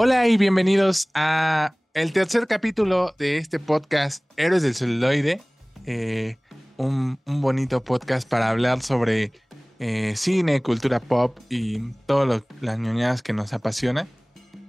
Hola y bienvenidos a el tercer capítulo de este podcast Héroes del Celuloide. Eh, un, un bonito podcast para hablar sobre eh, cine, cultura pop y todas las ñoñadas que nos apasiona.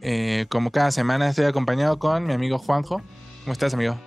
Eh, como cada semana estoy acompañado con mi amigo Juanjo. ¿Cómo estás, amigo?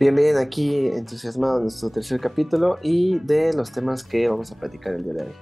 Bien, bien, aquí entusiasmado en nuestro tercer capítulo y de los temas que vamos a platicar el día de hoy.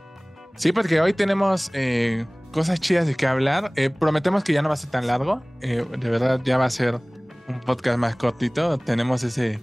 Sí, porque hoy tenemos eh, cosas chidas de qué hablar. prometemos que ya no va a ser tan largo. de verdad, ya va a ser un podcast más cortito. Tenemos ese,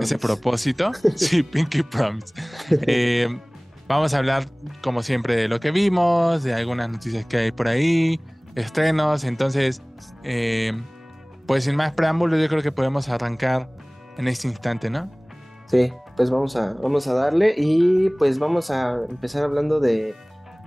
ese propósito. sí, Pinky Promise. vamos a hablar, como siempre, de lo que vimos, de algunas noticias que hay por ahí, estrenos. Entonces, eh, pues sin más preámbulos, yo creo que podemos arrancar en este instante, ¿no? Sí, pues vamos a, vamos a darle y pues vamos a empezar hablando de,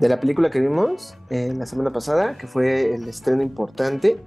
la película que vimos eh, la semana pasada, que fue el estreno importante,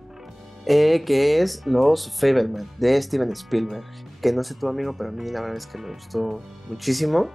eh, que es Los Fableman de Steven Spielberg. Que no sé tu amigo, pero a mí la verdad es que me gustó muchísimo.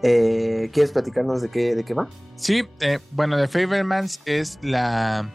¿Quieres platicarnos de qué, de qué va? Sí, bueno, The Fablemans es la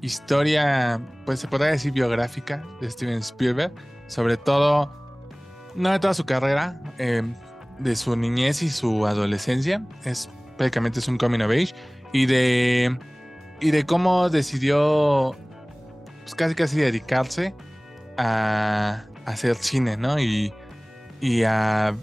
historia, pues se podría decir biográfica de Steven Spielberg, sobre todo, no de toda su carrera, eh, de su niñez y su adolescencia, es prácticamente es un coming of age, y de, y de cómo decidió pues casi casi dedicarse a, hacer cine, ¿no? Y, y a,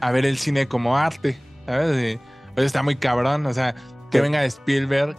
a, ver el cine como arte, ¿sabes? pues está muy cabrón, o sea, que venga Spielberg,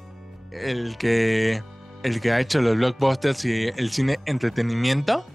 el que el que ha hecho los blockbusters y el cine entretenimiento,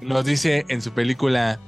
nos dice en su película,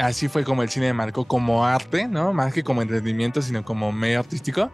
así fue como el cine marcó como arte, ¿no? Más que como entretenimiento, sino como medio artístico,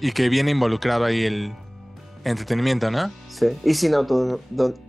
y que viene involucrado ahí el entretenimiento, ¿no? Sí, y sin auto,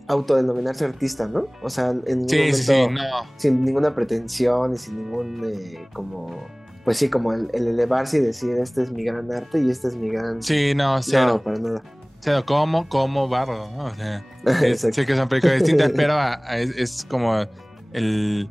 autodenominarse artista, ¿no? O sea, en sí, sí, sí, no. sin ninguna pretensión y sin ningún, eh, como pues sí, como el, elevarse y decir, este es mi gran arte y este es mi gran... Sí, no, cero. No, para nada. O sea, como, como barro, ¿no? O sea, sé que son películas distintas, pero es, como el,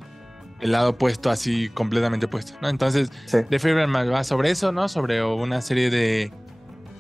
lado opuesto, así completamente opuesto, ¿no? Entonces, The Fableman va sobre eso, ¿no? Sobre una serie de,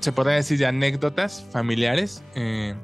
se podría decir, de anécdotas familiares eh,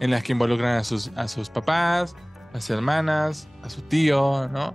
en las que involucran a sus, a sus papás, a sus hermanas, a su tío, ¿no?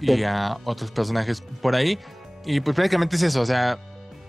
Y a otros personajes por ahí. Y pues prácticamente es eso, o sea,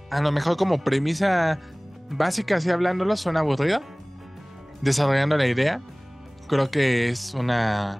a lo mejor como premisa básica, así hablándolo, suena aburrido. Desarrollando la idea, creo que es una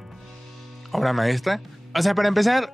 obra maestra. O sea, para empezar,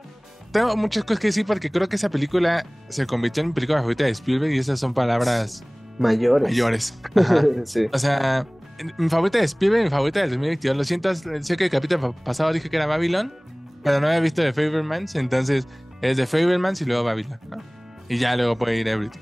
tengo muchas cosas que decir porque creo que esa película se convirtió en mi película favorita de Spielberg y esas son palabras mayores. Mayores. O sea, mi favorita de Spielberg, mi favorita del 2022. Lo siento, sé que el capítulo pasado dije que era Babylon, pero no había visto The Favormans, entonces es The Favormans y luego Babylon, ¿no? Y ya luego puede ir Everything.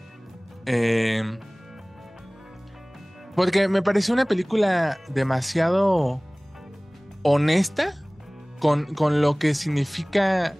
Eh, porque me pareció una película demasiado honesta con, lo que significa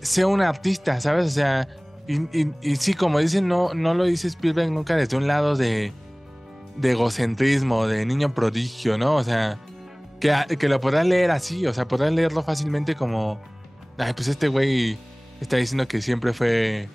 ser un artista, ¿sabes? O sea, y, sí, como dicen, no, no lo dice Spielberg nunca desde un lado de, de egocentrismo, de niño prodigio, ¿no? O sea, que, que lo podrás leer así, o sea, podrás leerlo fácilmente como, ay, pues este güey está diciendo que siempre fue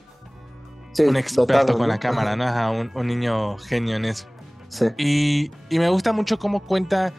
un experto con la cámara, ¿no? un, un, niño genio en eso. Sí. Y, y, me gusta mucho cómo cuenta.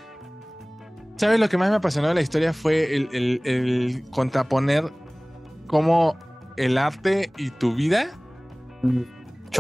¿Sabes? Lo que más me apasionó de la historia fue el, el, contraponer cómo el arte y tu vida mm,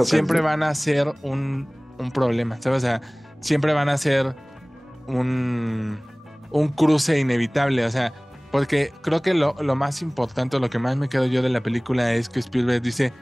siempre van a ser un, un, problema, ¿sabes? O sea, siempre van a ser un, un cruce inevitable, o sea, porque creo que lo, lo, más importante, lo que más me quedo yo de la película es que Spielberg dice,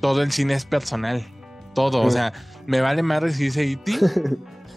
todo el cine es personal. Todo. O sea, me vale más decirse E.T.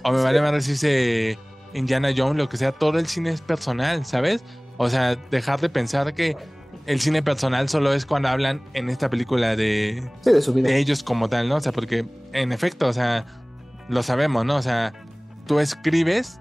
o me vale más decirse Indiana Jones, lo que sea. Todo el cine es personal, ¿sabes? O sea, dejar de pensar que el cine personal solo es cuando hablan en esta película de, de, ellos como tal, ¿no? O sea, porque en efecto, o sea, lo sabemos, ¿no? O sea, tú escribes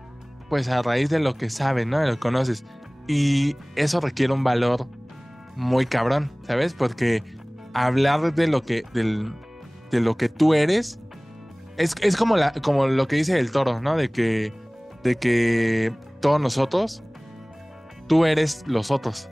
pues a raíz de lo que sabes, ¿no? De lo que conoces. Y eso requiere un valor muy cabrón, ¿sabes? Porque hablar de lo que, de lo que tú eres es, es, como, la, como lo que dice el toro, ¿no? De que, de que todos nosotros, tú eres los otros.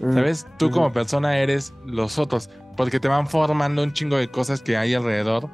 Mm, ¿Sabes? Tú como persona eres los otros. Porque te van formando un chingo de cosas que hay alrededor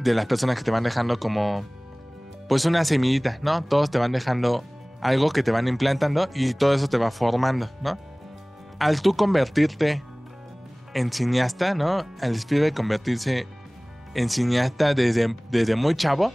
de las personas que te van dejando como, pues una semillita, ¿no? Todos te van dejando algo que te van implantando y todo eso te va formando, ¿no? Al tú convertirte en cineasta, ¿no? Al Spielberg convertirse en cineasta desde, desde muy chavo,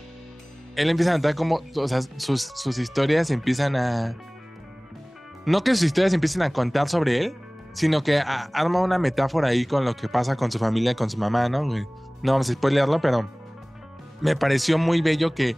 él empieza a notar como, o sea, sus, sus historias empiezan a... No que sus historias empiecen a contar sobre él, sino que arma una metáfora ahí con lo que pasa con su familia, con su mamá, ¿no? No vamos a spoilearlo, pero me pareció muy bello que,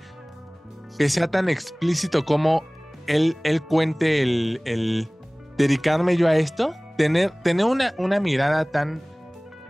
que sea tan explícito como él, él cuente el, el dedicarme yo a esto, tener, tener una, una mirada tan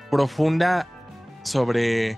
profunda sobre,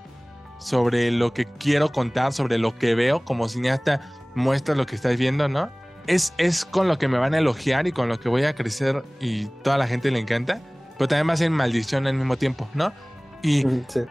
sobre lo que quiero contar, sobre lo que veo, como cineasta muestra lo que estás viendo, ¿no? Es, es con lo que me van a elogiar y con lo que voy a crecer y toda la gente le encanta, pero también va a ser maldición al mismo tiempo, ¿no? Y,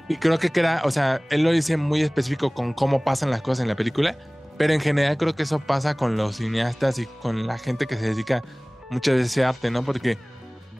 y creo que queda, o sea, él lo dice muy específico con cómo pasan las cosas en la película, pero en general creo que eso pasa con los cineastas y con la gente que se dedica muchas veces a ese arte, ¿no? Porque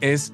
es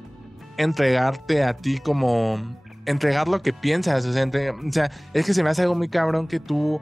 entregarte a ti como entregar lo que piensas. O sea, o sea, es que se me hace algo muy cabrón que tú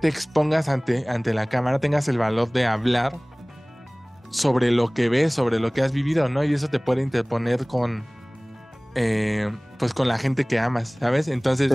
te expongas ante, ante la cámara, tengas el valor de hablar sobre lo que ves, sobre lo que has vivido, ¿no? Y eso te puede interponer con, eh, pues con la gente que amas, ¿sabes? Entonces,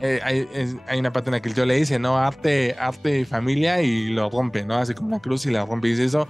eh, hay, hay, una parte en la que yo le dice, ¿no? Arte, arte y familia y lo rompe, ¿no? Hace como una cruz y la rompe y dice eso,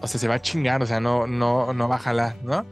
o sea, se va a chingar, o sea, no, no, no va a jalar, ¿no?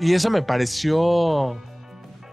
Y eso me pareció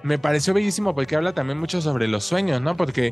me pareció bellísimo porque habla también mucho sobre los sueños, ¿no? Porque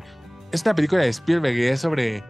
es una película de Spielberg y es sobre.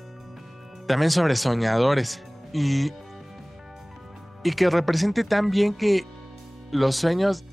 también sobre soñadores. Y. y que represente tan bien que los sueños.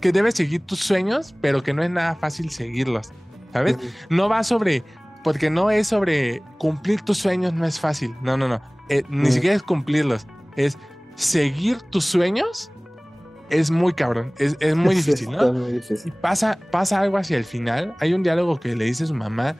que debes seguir tus sueños, pero que no es nada fácil seguirlos. ¿Sabes? No va sobre. porque no es sobre cumplir tus sueños, no es fácil. No, no, no. Eh, ni siquiera es cumplirlos. Es seguir tus sueños es muy cabrón, es, muy difícil, ¿no? Muy difícil. Y pasa, pasa algo hacia el final. Hay un diálogo que le dice su mamá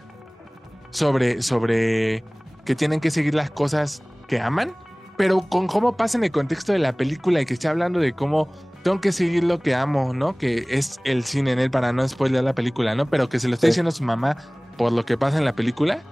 sobre, sobre que tienen que seguir las cosas que aman, pero con cómo pasa en el contexto de la película y que está hablando de cómo tengo que seguir lo que amo, ¿no? Que es el cine en él para no spoiler la película, ¿no? Pero que se lo está diciendo su mamá por lo que pasa en la película.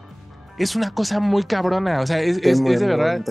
Es una cosa muy cabrona, o sea, es, es, es de verdad.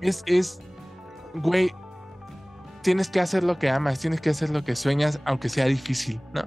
Es, es, güey, tienes que hacer lo que amas, tienes que hacer lo que sueñas, aunque sea difícil, ¿no?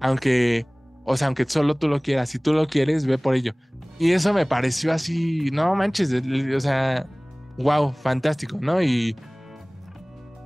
Aunque, o sea, aunque solo tú lo quieras, si tú lo quieres, ve por ello. Y eso me pareció así, no manches, o sea, wow, fantástico, ¿no? Y,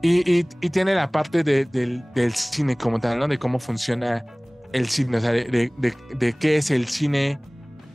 y, tiene la parte del, cine como tal, ¿no? De cómo funciona el cine, o sea, de, de, qué es el cine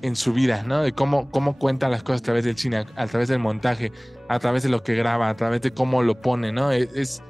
en su vida, ¿no? De cómo, cómo cuenta las cosas a través del cine, a, través del montaje, a través de lo que graba, a través de cómo lo pone, ¿no? es es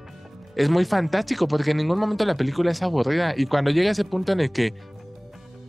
muy fantástico porque en ningún momento la película es aburrida. Y cuando llega ese punto en el que,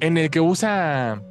en el que usa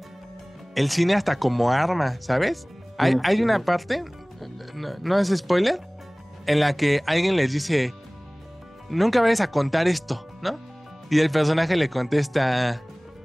el cine hasta como arma, ¿sabes? Hay, hay una parte, no, es spoiler, en la que alguien les dice, nunca vayas a contar esto, ¿no? Y el personaje le contesta,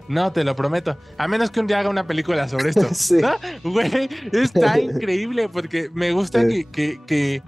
no, te lo prometo. A menos que un día haga una película sobre esto. sí. Güey, está increíble porque me gusta que que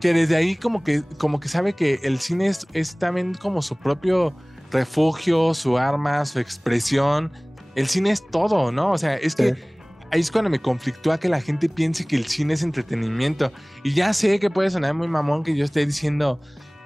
desde ahí como que, como que sabe que el cine es, también como su propio refugio, su arma, su expresión. El cine es todo, ¿no? O sea, es que ahí es cuando me conflictúa que la gente piense que el cine es entretenimiento. Y ya sé que puede sonar muy mamón que yo esté diciendo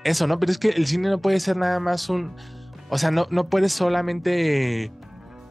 eso, ¿no? Pero es que el cine no puede ser nada más un... O sea, no, no puedes solamente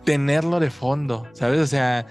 tenerlo de fondo, ¿sabes? O sea,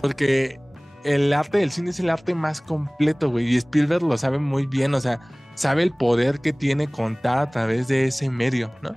porque el arte del cine es el arte más completo, güey. Y Spielberg lo sabe muy bien, o sea, sabe el poder que tiene contar a través de ese medio, ¿no?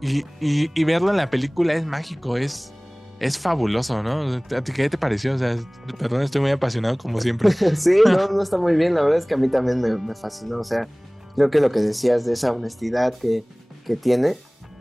Y, y, verlo en la película es mágico, es, es fabuloso, ¿no? ¿A ti qué te pareció? O sea, perdón, estoy muy apasionado como siempre. sí, no, no está muy bien. La verdad es que a mí también me, fascinó. O sea, creo que lo que decías de esa honestidad que, que tiene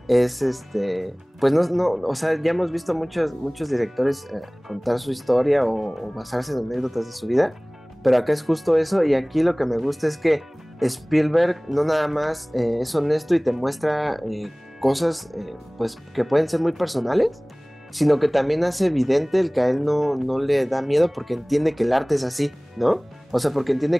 es este pues no, no, o sea, ya hemos visto muchos, muchos directores eh, contar su historia o, basarse en anécdotas de su vida, pero acá es justo eso y aquí lo que me gusta es que Spielberg no nada más eh, es honesto y te muestra eh, cosas pues que pueden ser muy personales, sino que también hace evidente el que a él no, no le da miedo porque entiende que el arte es así, ¿no? O sea, porque entiende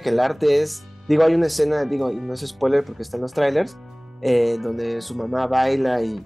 que el arte es, digo, hay una escena, digo, y no es spoiler porque está en los trailers, donde su mamá baila y,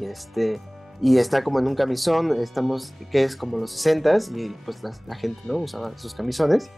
este, y está como en un camisón, estamos, que es como los 60 y pues la, gente, ¿no? Usaba sus camisones.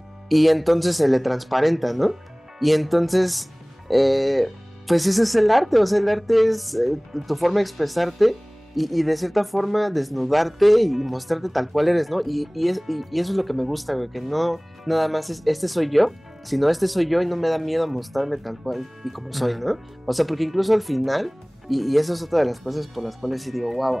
Y entonces se le transparenta, ¿no? Y entonces, eh, pues ese es el arte, o sea, el arte es eh, tu forma de expresarte y, de cierta forma desnudarte y mostrarte tal cual eres, ¿no? Y, y, eso es lo que me gusta, güey, que no nada más es, este soy yo, sino este soy yo y no me da miedo mostrarme tal cual y como soy, ¿no? O sea, porque incluso al final y, eso es otra de las cosas por las cuales sí digo, wow,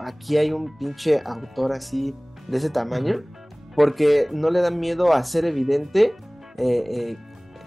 aquí hay un pinche autor así de ese tamaño, porque no le da miedo a hacer evidente eh, eh,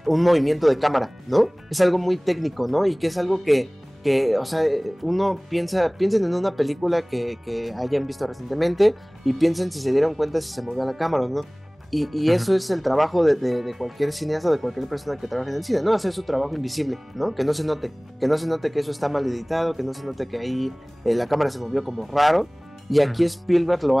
un movimiento de cámara, ¿no? Es algo muy técnico, ¿no? Y que es algo que, que o sea, uno piensa, piensen en una película que, que hayan visto recientemente y piensen si se dieron cuenta si se movía la cámara o no. Y, eso es el trabajo de, cualquier cineasta, de cualquier persona que trabaje en el cine, ¿no? Hacer su trabajo invisible, ¿no? Que no se note, que no se note que eso está mal editado, que no se note que ahí eh, la cámara se movió como raro. Y aquí Spielberg lo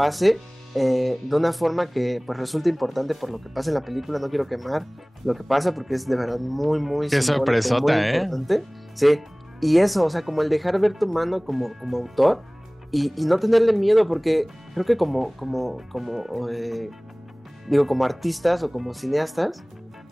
hace eh, de una forma que pues resulta importante por lo que pasa en la película. No quiero quemar lo que pasa porque es de verdad muy, muy... Qué sorpresota, ¿eh? Sí. Y eso, o sea, como el dejar ver tu mano como, como autor y, no tenerle miedo porque creo que como, como, como eh, digo, como artistas o como cineastas,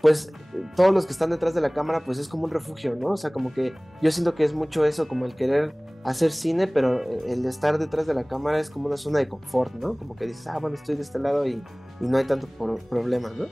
pues todos los que están detrás de la cámara, pues es como un refugio, ¿no? O sea, como que yo siento que es mucho eso, como el querer hacer cine, pero el estar detrás de la cámara es como una zona de confort, ¿no? Como que dices, ah, bueno, estoy de este lado y, no hay tanto problema, ¿no?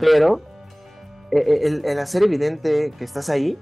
Pero e, e, el, hacer evidente que estás ahí,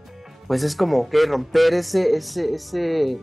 pues es como que romper ese, ese, ese,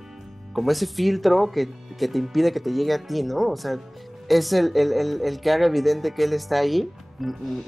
como ese filtro que, que te impide que te llegue a ti, ¿no? O sea, es el, el, que haga evidente que él está ahí,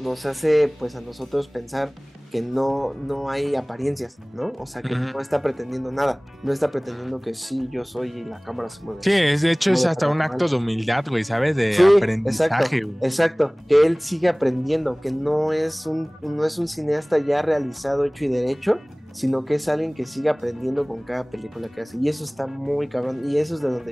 nos hace pues a nosotros pensar que no, no hay apariencias, ¿no? O sea, que no está pretendiendo nada, no está pretendiendo que sí, yo soy y la cámara se mueve. Sí, es, de hecho es hasta un acto de humildad, güey, ¿sabes? De aprendizaje. Exacto, exacto, que él sigue aprendiendo, que no es, un, no es un cineasta ya realizado, hecho y derecho, sino que es alguien que sigue aprendiendo con cada película que hace. Y eso está muy cabrón. Y eso es de donde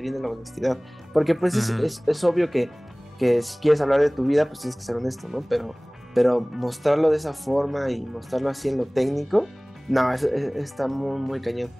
viene la honestidad. Porque pues es, obvio que, que si quieres hablar de tu vida, pues tienes que ser honesto, ¿no? Pero, pero mostrarlo de esa forma y mostrarlo así en lo técnico, no, está muy, muy cañón.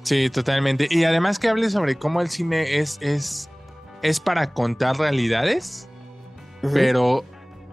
Sí, totalmente. Y además que hable sobre cómo el cine es, es, es para contar realidades, pero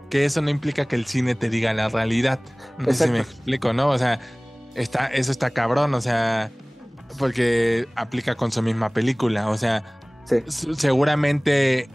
que eso no implica que el cine te diga la realidad. No sé si me explico, ¿no? O sea, está, eso está cabrón, o sea, porque aplica con su misma película, o sea, seguramente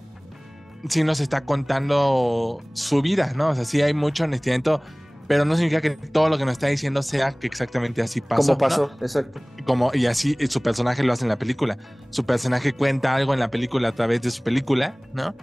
sí nos está contando su vida, ¿no? O sea, sí hay mucho honestidad, pero no significa que todo lo que nos está diciendo sea que exactamente así pasó. Como pasó, exacto. Como, y así su personaje lo hace en la película. Su personaje cuenta algo en la película a través de su película, ¿no?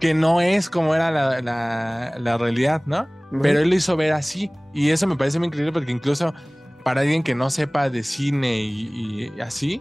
Que no es como era la, la realidad, ¿no? Pero él lo hizo ver así. Y eso me parece muy increíble porque incluso para alguien que no sepa de cine y, así,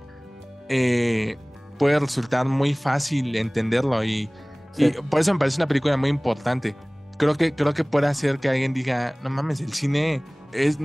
eh, puede resultar muy fácil entenderlo. Y, por eso me parece una película muy importante. Creo que, creo que puede hacer que alguien diga, no mames, el cine es,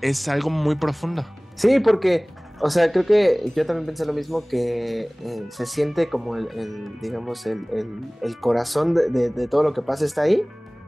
es algo muy profundo. Sí, porque, o sea, creo que yo también pensé lo mismo, que eh, se siente como el, digamos, el, corazón de, todo lo que pasa está ahí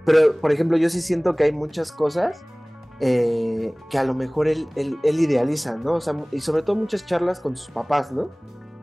pero, por ejemplo, yo sí siento que hay muchas cosas eh, que a lo mejor él, él, idealiza, ¿no? O sea, y sobre todo muchas charlas con sus papás, ¿no?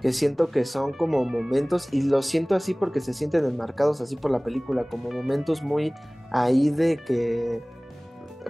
Que siento que son como momentos, y lo siento así porque se sienten enmarcados así por la película, como momentos muy ahí de que,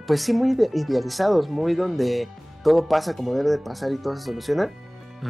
pues sí, muy idealizados, muy donde todo pasa como debe de pasar y todo se soluciona.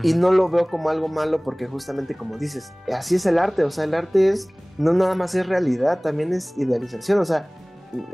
Y no lo veo como algo malo porque justamente como dices, así es el arte, o sea, el arte es, no nada más es realidad, también es idealización, o sea,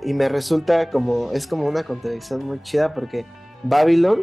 y me resulta como, es como una contradicción muy chida porque Babylon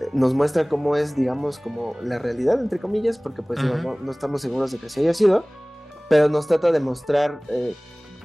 eh, nos muestra cómo es, digamos, como la realidad, entre comillas, porque pues no, estamos seguros de que se haya sido, pero nos trata de mostrar eh,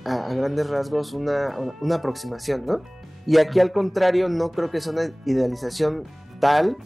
a, grandes rasgos una, una, aproximación, ¿no? Y aquí al contrario, no creo que sea una idealización tal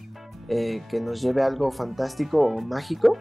eh, que nos lleve a algo fantástico o mágico,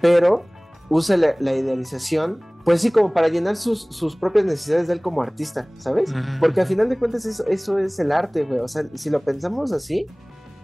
pero usa la, idealización, pues sí, como para llenar sus, sus, propias necesidades de él como artista, ¿sabes? Porque al final de cuentas eso, eso es el arte, güey. O sea, si lo pensamos así,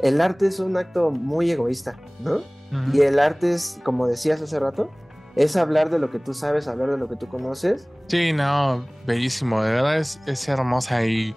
el arte es un acto muy egoísta, ¿no? Y el arte es, como decías hace rato, es hablar de lo que tú sabes, hablar de lo que tú conoces. Sí, no, bellísimo, de verdad es, es hermosa y,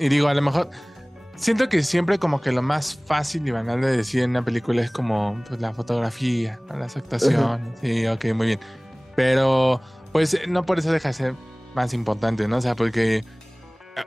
y digo, a lo mejor siento que siempre como que lo más fácil y banal de decir en una película es como pues, la fotografía, las actuaciones. Sí, ok, muy bien. Pero pues no por eso deja de ser más importante, ¿no? O sea, porque eh,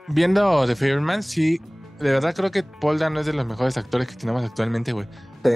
viendo The Favorman, sí, de verdad creo que Paul Dano es de los mejores actores que tenemos actualmente, güey.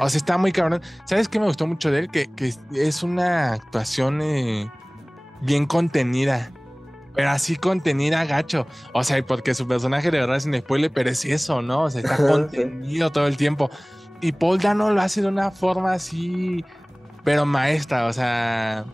O sea, está muy cabrón. ¿Sabes qué me gustó mucho de él? Que, que es una actuación eh, bien contenida. Pero así contenida gacho. O sea, porque su personaje de verdad es un spoiler, pero es eso, ¿no? O sea, está contenido todo el tiempo. Y Paul Dano lo hace de una forma así, pero maestra, o sea,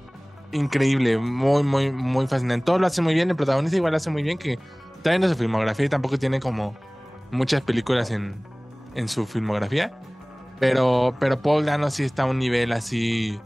increíble, muy, muy, muy fascinante. Todo lo hace muy bien, el protagonista igual lo hace muy bien, que está viendo su filmografía y tampoco tiene como muchas películas en, en su filmografía. Pero, pero Paul Dano sí está a un nivel así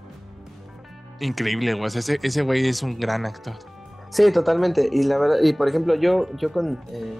increíble, güey. ese, ese güey es un gran actor. Sí, totalmente. Y la verdad, y por ejemplo, yo, yo con eh,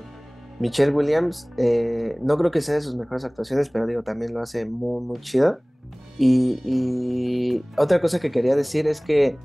Michelle Williams, eh, no creo que sea de sus mejores actuaciones, pero digo, también lo hace muy, muy chido. Y, otra cosa que quería decir es que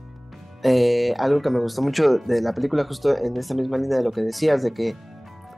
eh, algo que me gustó mucho de la película, justo en esta misma línea de lo que decías, de que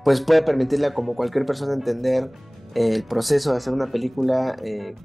pues puede permitirle a como cualquier persona entender el proceso de hacer una película,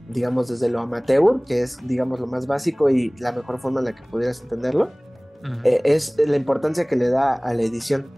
digamos, desde lo amateur, que es, digamos, lo más básico y la mejor forma en la que pudieras entenderlo, eh, es la importancia que le da a la edición,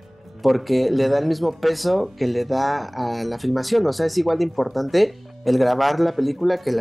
porque le da el mismo peso que le da a la filmación, o sea, es igual de importante el grabar la película que el,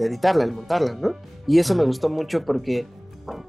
editarla, el montarla, ¿no? Y eso me gustó mucho porque,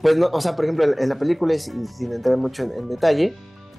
pues, no, o sea, por ejemplo, en, la película, y sin entrar mucho en, detalle,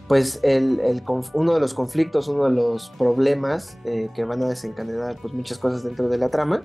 pues el, uno de los conflictos, uno de los problemas eh, que van a desencadenar pues, muchas cosas dentro de la trama,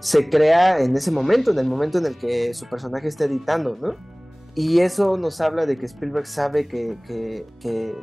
se crea en ese momento, en el momento en el que su personaje está editando, ¿no? Y eso nos habla de que Spielberg sabe que, que,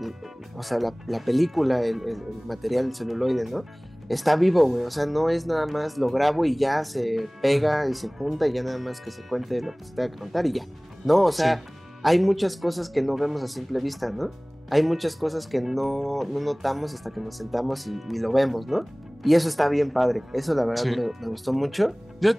o sea, la, película, el, material, el celuloide, ¿no? Está vivo, güey. O sea, no es nada más lo grabo y ya se pega y se junta y ya nada más que se cuente lo que se tenga que contar y ya. No, o sea, hay muchas cosas que no vemos a simple vista, ¿no? Hay muchas cosas que no, no notamos hasta que nos sentamos y, lo vemos, ¿no? Y eso está bien padre. Eso la verdad me, me gustó mucho. Yo,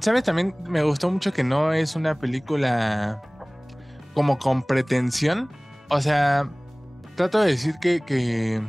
¿sabes? También me gustó mucho que no es una película como con pretensión. O sea, trato de decir que,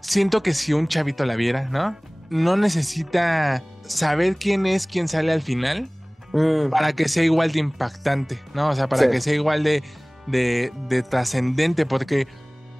siento que si un chavito la viera, ¿no? No necesita saber quién es quien sale al final mm. para que sea igual de impactante, ¿no? O sea, para que sea igual de, de, trascendente, porque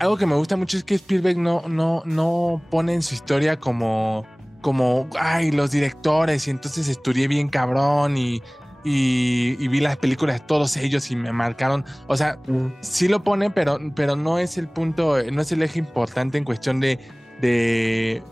algo que me gusta mucho es que Spielberg no, no, no pone en su historia como, como, ay, los directores, y entonces estudié bien cabrón y y, vi las películas de todos ellos y me marcaron. O sea, mm. sí lo pone, pero, pero no es el punto, no es el eje importante en cuestión de, de,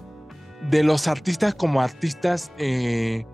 de los artistas como artistas eh,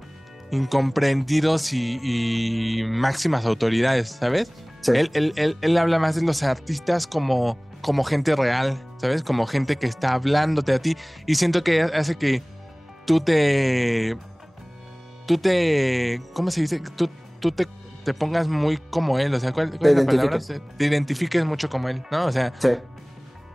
incomprendidos y, máximas autoridades, ¿sabes? Él, él, él, habla más de los artistas como, como gente real, ¿sabes? Como gente que está hablándote a ti. Y siento que hace que tú te tú te, ¿cómo se dice? Tú, tú te, te pongas muy como él, o sea, ¿cuál, es la palabra? Te identifiques mucho como él, ¿no? O sea,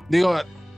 digo,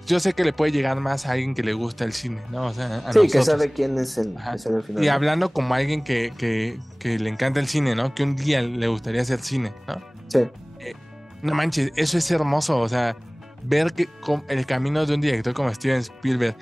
yo sé que le puede llegar más a alguien que le gusta el cine, ¿no? O sea, a sí, que sabe quién es el, final. Y hablando como alguien que, que, que, le encanta el cine, ¿no? Que un día le gustaría hacer cine, ¿no? Sí. Eh, no manches, eso es hermoso, o sea, ver que el camino de un director como Steven Spielberg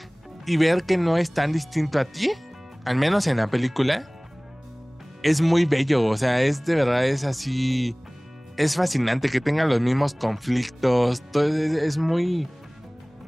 y ver que no es tan distinto a ti, al menos en la película, es muy bello, o sea, es de verdad, es así, es fascinante que tengan los mismos conflictos, todo es, muy,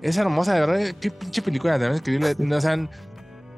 es hermosa, de verdad, qué pinche película tenemos que o sea,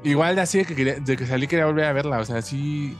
igual así de que, de que salí quería volver a verla, o sea, sí,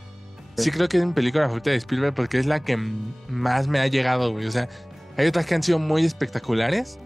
sí creo que es mi película favorita de Spielberg porque es la que más me ha llegado, güey, o sea, hay otras que han sido muy espectaculares,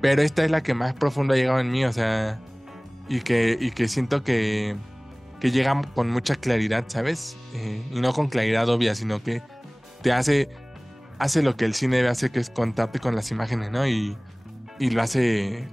pero esta es la que más profundo ha llegado en mí, o sea, y que, y que siento que que llega con mucha claridad, ¿sabes? Eh, y no con claridad obvia, sino que te hace, hace lo que el cine debe hacer, que es contarte con las imágenes, ¿no? Y, y lo hace,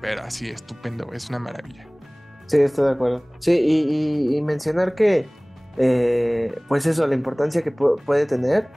pero así estupendo, es una maravilla. Sí, estoy de acuerdo. Sí, y, mencionar que, eh, pues eso, la importancia que puede tener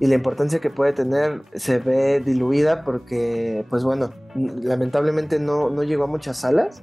y la importancia que puede tener se ve diluida porque, pues bueno, lamentablemente no, no llegó a muchas salas,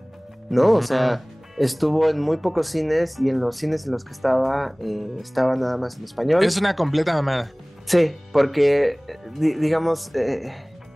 ¿no? O sea estuvo en muy pocos cines y en los cines en los que estaba, eh, estaba nada más en español. Es una completa mamada. Sí, porque, digamos, eh,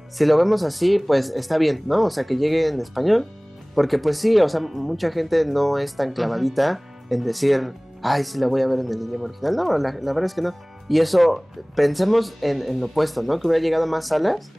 si lo vemos así, pues está bien, ¿no? O sea, que llegue en español. Porque pues sí, o sea, mucha gente no es tan clavadita en decir, ay, sí la voy a ver en el idioma original. No, la, verdad es que no. Y eso, pensemos en, lo opuesto, ¿no? Que hubiera llegado a más salas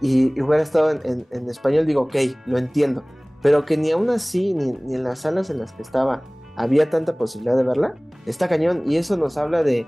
y, hubiera estado en, español, digo, ok, lo entiendo. Pero que ni aún así, ni, ni, en las salas en las que estaba, había tanta posibilidad de verla, está cañón. Y eso nos habla de,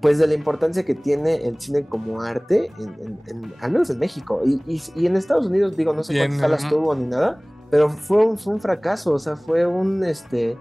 pues, de la importancia que tiene el cine como arte, en, al menos en México. Y, y, en Estados Unidos, digo, no sé cuántas salas tuvo ni nada, pero fue un, fue un fracaso, o sea, fue un, este,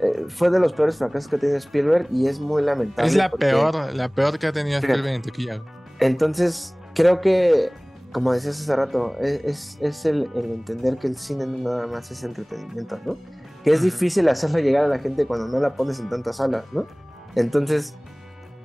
eh, fue de los peores fracasos que ha tenido Spielberg y es muy lamentable. Es la peor, la peor que ha tenido Spielberg en. Entonces, creo que, como decías hace rato, e, es, es el, entender que el cine no nada más es entretenimiento, ¿no? Que es difícil hacerlo llegar a la gente cuando no la pones en tantas salas, ¿no? Entonces,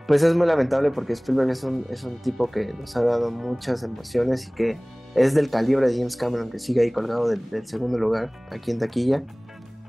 pues es muy lamentable porque Spielberg es un, es un tipo que nos ha dado muchas emociones y que es del calibre de James Cameron, que sigue ahí colgado del segundo lugar aquí en taquilla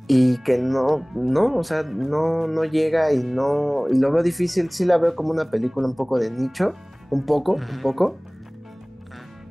y que no, no, o sea, no, no llega y no, y lo veo difícil, sí la veo como una película un poco de nicho, un poco, un poco,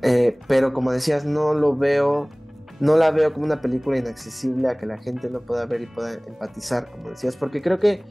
eh, pero como decías, no lo veo, no la veo como una película inaccesible a que la gente no pueda ver y pueda empatizar, como decías, porque creo que,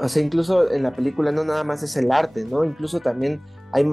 o sea, incluso en la película no nada más es el arte, ¿no? Incluso también hay,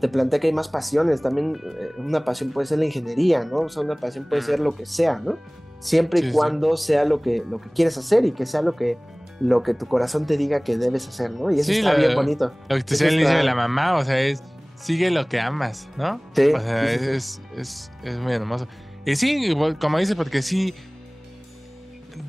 te plantea que hay más pasiones, también eh, una pasión puede ser la ingeniería, ¿no? O sea, una pasión puede ser lo que sea, ¿no? siempre y cuando sea lo que, lo que quieres hacer y que sea lo que, lo que tu corazón te diga que debes hacer, ¿no? Y eso está bien bonito. Lo que te decía inicio de la mamá, o sea, es sigue lo que amas, ¿no? Sí. O sea, es, es, es, muy hermoso. Y sí, como dices, porque sí,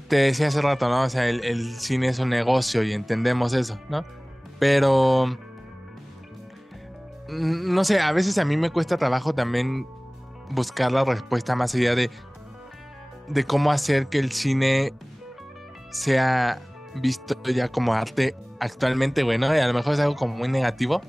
te decía hace rato, ¿no? O sea, el, el cine es un negocio y entendemos eso, ¿no? Pero no sé, a veces a mí me cuesta trabajo también buscar la respuesta más allá de de cómo hacer que el cine sea visto ya como arte actualmente, bueno, y a lo mejor es algo como muy negativo,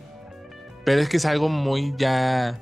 pero es que es algo muy ya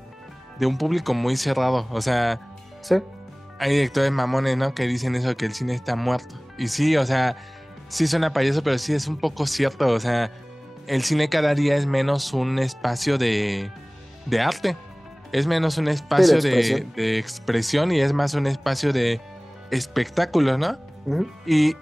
de un público muy cerrado, o sea, ¿Sí? hay directores mamones, ¿no? Que dicen eso, que el cine está muerto. Y sí, o sea, sí suena payaso, pero sí es un poco cierto, o sea, el cine cada día es menos un espacio de, de arte, es menos un espacio de, de expresión y es más un espacio de espectáculo, ¿no? Y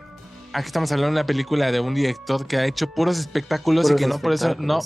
aquí estamos hablando de una película de un director que ha hecho puros espectáculos y que no por eso no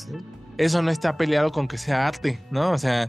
eso no está peleado con que sea arte, ¿no? O sea,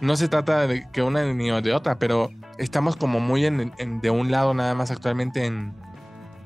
no se trata de que una ni de otra, pero estamos como muy en, de un lado nada más actualmente en,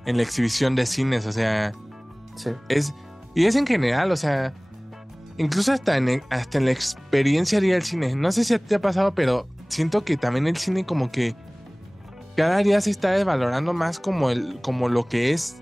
en la exhibición de cines, o sea, es y es en general, o sea, incluso hasta en, hasta en la experiencia del cine. No sé si te ha pasado, pero siento que también el cine como que cada día se está valorando más como, el, como lo que es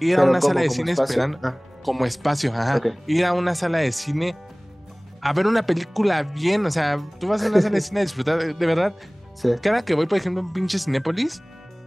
ir a una sala de cine esperando ah. Como espacio, ajá. Ir a una sala de cine a ver una película bien, o sea, tú vas a una sala de cine a disfrutar, de verdad. Cada que voy, por ejemplo, a un pinche Cinépolis,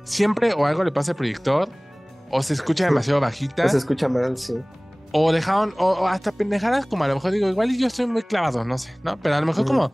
siempre o algo le pasa al proyector, o se escucha demasiado bajita. O se escucha mal, sí. O dejaron, o, hasta pendejadas, como a lo mejor digo, igual y yo estoy muy clavado, no sé, ¿no? Pero a lo mejor como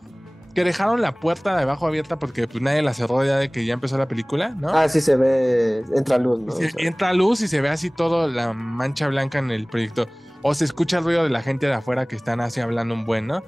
que dejaron la puerta de abajo abierta porque pues nadie la cerró ya de que ya empezó la película, ¿no? Ah, sí se ve, entra luz, ¿no? entra luz y se ve así todo la mancha blanca en el proyecto. O se escucha el ruido de la gente de afuera que están así hablando un buen, ¿no?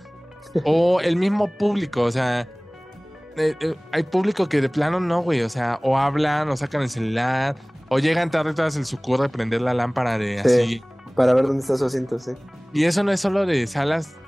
o el mismo público, o sea, eh, eh, hay público que de plano no, güey, o sea, o hablan, o sacan el celular, o llegan tarde, todas se les ocurre prender la lámpara de así. Para ver dónde está su asiento, sí. Y eso no es solo de salas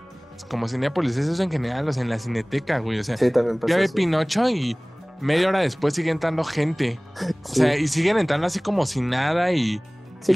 como Cinepolis, eso es en general, o sea, en la cineteca, güey. O sea, sí, también ya ve Pinocho y media hora después sigue entrando gente. O sea, y siguen entrando así como sin nada y,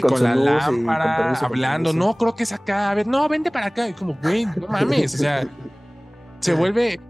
con, la lámpara, hablando. No, creo que es acá. A ver, no, vente para acá. Y como, güey, no mames. O sea, se vuelve.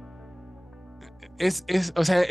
Es, es, o sea,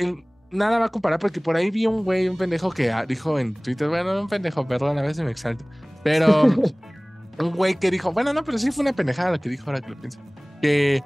nada va a comparar porque por ahí vi un güey, un pendejo que dijo en Twitter, bueno, un pendejo, perdón, a veces me exalto. Pero un güey que dijo, bueno, no, pero sí fue una pendejada lo que dijo ahora que lo pienso que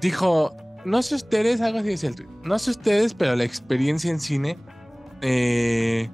dijo, no sé ustedes, algo así dice el no sé ustedes, pero la experiencia en cine eh,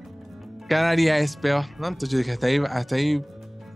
cada día es peor, ¿no? Entonces yo dije, hasta ahí, hasta ahí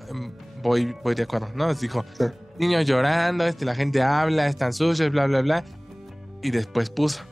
em, voy, voy de acuerdo, ¿no? dijo, niños llorando, este, la gente habla, están sucios, bla, bla, bla. Y después puso.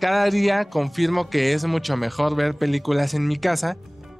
Cada día confirmo que es mucho mejor ver películas en mi casa,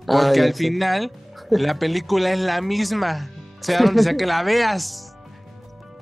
porque al final la película es la misma, sea donde sea que la veas.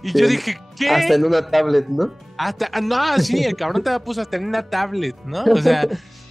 Y yo dije, ¿qué? Hasta en una tablet, ¿no? Hasta, ah, no, sí, el cabrón te la puso hasta en una tablet, ¿no? O sea,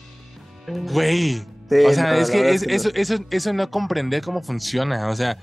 güey. o sea, es que eso, eso, eso no comprender cómo funciona. O sea,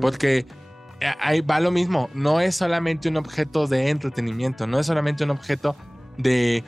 porque ahí va lo mismo. No es solamente un objeto de entretenimiento, no es solamente un objeto de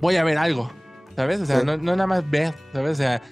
voy a ver algo, ¿sabes? O sea, no, no, nada más ver, ¿sabes? O sea,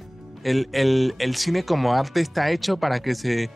el, el, el, cine como arte está hecho para que se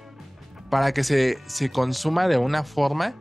para que se, se consuma de una forma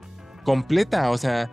completa. O sea,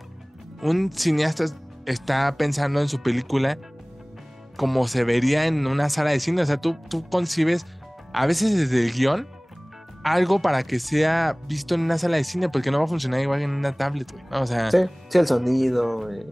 un cineasta está pensando en su película como se vería en una sala de cine. O sea, tú, tú concibes a veces desde el guion algo para que sea visto en una sala de cine, porque no va a funcionar igual en una tablet, güey. O sea. Sí, sí, el sonido, eh,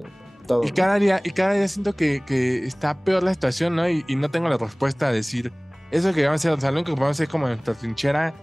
todo. Y cada día, y cada día siento que, que está peor la situación, ¿no? Y, y, no tengo la respuesta a decir. Eso que vamos a hacer, o sea, lo que podemos hacer como en nuestra trinchera,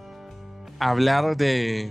hablar de,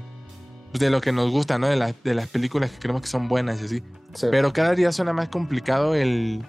de lo que nos gusta, ¿no? De, de las películas que creemos que son buenas y así. Pero cada día suena más complicado el,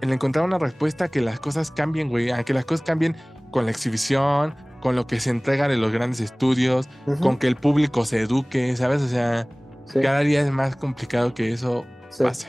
el encontrar una respuesta que las cosas cambien, güey. Aunque las cosas cambien con la exhibición, con lo que se entrega de los grandes estudios, con que el público se eduque, ¿sabes? O sea, cada día es más complicado que eso pase.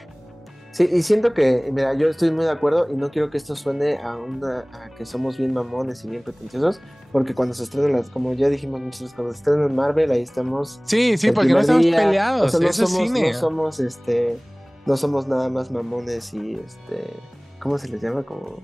Sí, y siento que, mira, yo estoy muy de acuerdo y no quiero que esto suene a una a que somos bien mamones y bien pretenciosos, porque cuando se estrenan las, como ya dijimos muchos, cuando se estrenan Marvel, ahí estamos. Sí, sí, porque no estamos peleados, no somos, cine. No somos, este, no somos nada más mamones y, este, ¿cómo se les llama? Como,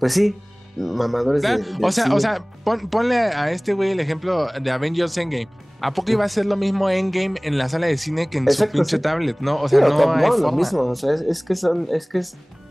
pues sí, mamadores de, O sea, o sea, ponle a este güey el ejemplo de Avengers Endgame ¿A poco iba a ser lo mismo Endgame en la sala de cine que en su pinche tablet, no? O sea, no, hay lo mismo, o sea, es, que son, es que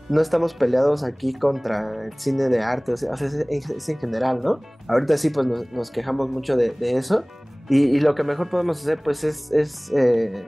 no estamos peleados aquí contra el cine de arte, o sea, es, en general, ¿no? Ahorita sí, pues nos, quejamos mucho de, eso, y, lo que mejor podemos hacer, pues es, es eh,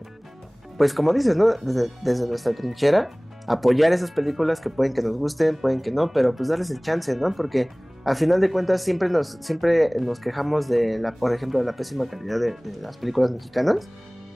pues como dices, ¿no? Desde, desde, nuestra trinchera, apoyar esas películas que pueden que nos gusten, pueden que no, pero pues darles el chance, ¿no? Porque al final de cuentas siempre nos, siempre nos quejamos de la, por ejemplo, de la pésima calidad de, las películas mexicanas,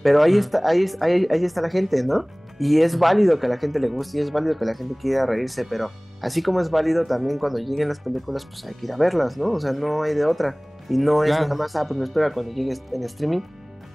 pero ahí está, ahí, ahí, ahí, está la gente, ¿no? Y es válido que a la gente le guste y es válido que la gente quiera reírse, pero así como es válido también cuando lleguen las películas, pues hay que ir a verlas, ¿no? O sea, no hay de otra. Y no es nada más, ah, pues me espera cuando llegue en streaming,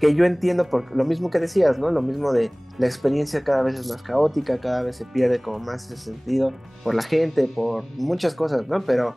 que yo entiendo por lo mismo que decías, ¿no? Lo mismo de la experiencia cada vez es más caótica, cada vez se pierde como más ese sentido por la gente, por muchas cosas, ¿no? Pero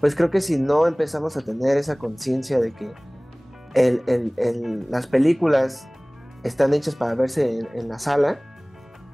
pues creo que si no empezamos a tener esa conciencia de que las películas están hechas para verse en, la sala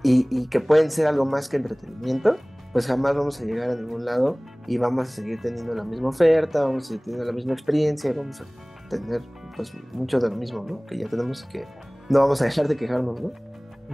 y, que pueden ser algo más que entretenimiento, pues jamás vamos a llegar a ningún lado y vamos a seguir teniendo la misma oferta, vamos a seguir teniendo la misma experiencia y vamos a tener pues mucho de lo mismo, ¿no? Que ya tenemos que no vamos a dejar de quejarnos, ¿no?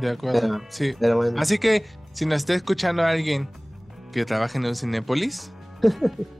De acuerdo. sí. Así que si nos está escuchando alguien que trabaja en un Cinépolis,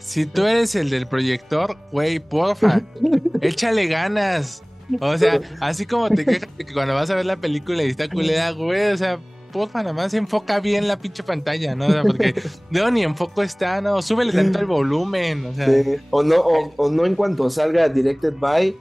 Si tú eres el del proyector, güey, porfa, échale ganas. O sea, así como te quejas de que cuando vas a ver la película y está culera, güey, o sea, porfa, nada más enfoca bien la pinche pantalla, ¿no? O sea, porque no, ni enfoco está, no, súbele tanto el volumen, o sea. O no, o, no en cuanto salga Directed by,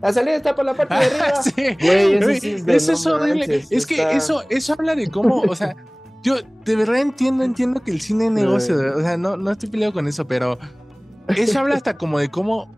la salida está por la parte de arriba. sí. Güey, eso, es horrible. es que eso, eso habla de cómo, o sea, yo de verdad entiendo, entiendo que el cine es negocio, o sea, no, no estoy peleado con eso, pero eso habla hasta como de cómo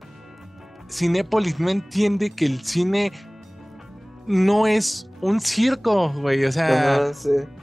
Cinépolis no entiende que el cine no es un circo, güey, o sea,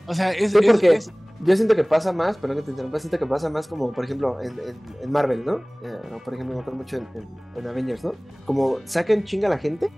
o sea, es, porque yo siento que pasa más, pero que te interrumpa, siento que pasa más como, por ejemplo, en, en, Marvel, ¿no? Eh, por ejemplo, me acuerdo mucho en, en, Avengers, ¿no? Como sacan chinga a la gente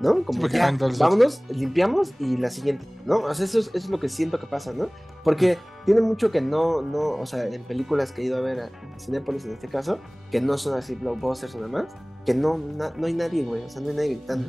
¿no? Como ya, vámonos, limpiamos y la siguiente, ¿no? O sea, eso es, eso es, lo que siento que pasa, ¿no? Porque tiene mucho que no, no, o sea, en películas que he ido a ver a Cinepolis en este caso, que no son así blockbusters o demás, que no, no hay nadie, güey, o sea, no hay nadie gritando.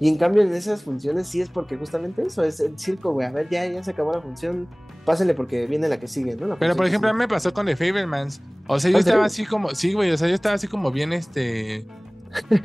Y en cambio en esas funciones sí es porque justamente eso, es el circo, güey, a ver, ya, ya se acabó la función, pásale porque viene la que sigue, ¿no? Pero por ejemplo, a mí me pasó con The Favormans, o sea, yo ¿Ah, estaba así como, sí, güey, o sea, yo estaba así como bien, este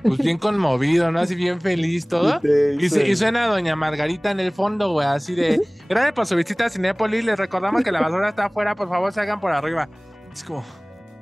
pues bien conmovido, ¿no? Así bien feliz todo. Y, suena a Doña Margarita en el fondo, güey, así de. Gracias por su visita a Cinépolis. Les recordamos que la basura está afuera, por favor, salgan por arriba. Es como.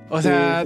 O sea,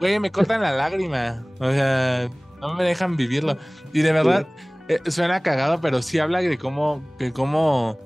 güey, me cortan la lágrima. O sea, no me dejan vivirlo. Y de verdad, eh, suena cagado, pero sí habla de cómo. Que cómo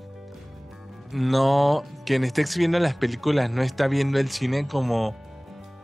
no. Quien esté exhibiendo las películas no está viendo el cine como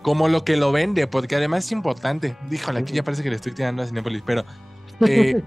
como lo que lo vende, porque además es importante. Díjole, aquí ya parece que le estoy tirando a Cinepolis, pero eh,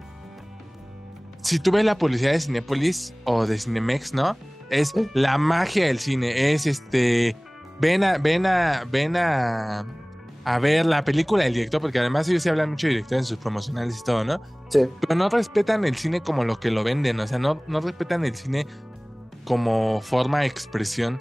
si tú ves la publicidad de Cinepolis o de Cinemex, ¿no? Es la magia del cine, es este, ven a, ven a, ven a, a ver la película del director, porque además ellos se hablan mucho de director en sus promocionales y todo, ¿no? Sí. Pero no respetan el cine como lo que lo venden, o sea, no, no respetan el cine como forma de expresión.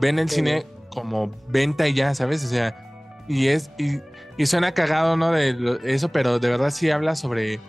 Ven el Sí. cine como venta y ya, ¿sabes? O sea, y es, y, y suena cagado, ¿no? De lo- eso, pero de verdad sí habla sobre.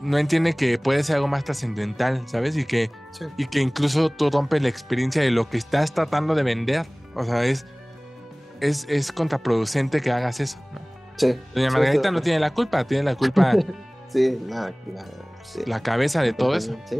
No entiende que puede ser algo más trascendental, ¿sabes? Y que, Sí. y que incluso tú rompes la experiencia de lo que estás tratando de vender. O sea, es, es, es contraproducente que hagas eso, ¿no? Sí. Doña Margarita no tiene la culpa, tiene la culpa Sí, la, la, sí. la cabeza de todo eso. Sí.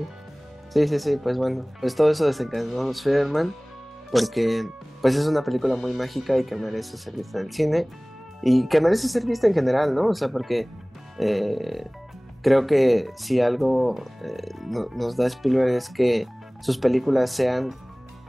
sí, sí, sí, pues bueno, pues todo eso desencadenó Spider-Man porque pues es una película muy mágica y que merece ser vista en el cine y que merece ser vista en general, ¿no? O sea, porque eh, creo que si algo eh, no- nos da Spielberg es que sus películas sean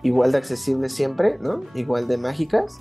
igual de accesibles siempre, ¿no? Igual de mágicas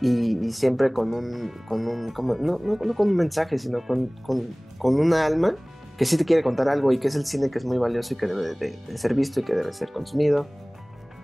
y, y siempre con un, con un como, no, no, no con un mensaje, sino con, con, con una alma que sí te quiere contar algo y que es el cine que es muy valioso y que debe de, de ser visto y que debe ser consumido.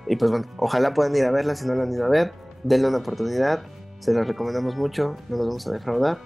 Y pues bueno, ojalá puedan ir a verla si no la han ido a ver, denle una oportunidad, se la recomendamos mucho, no los vamos a defraudar.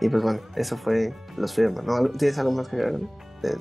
Y pues bueno, eso fue Los Spider-Man. ¿no? ¿Tienes algo más que agregar?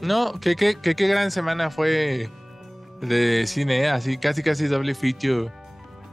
no? Que que- que qué gran semana fue de cine, ¿eh? así casi casi doble feature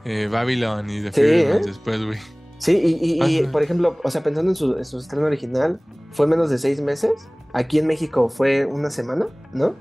eh, Babylon y The Sí, ¿eh? después, güey. Sí, y, y- por ejemplo, o sea, pensando en su, en su estreno original, fue menos de seis meses. Aquí en México fue una semana, ¿no?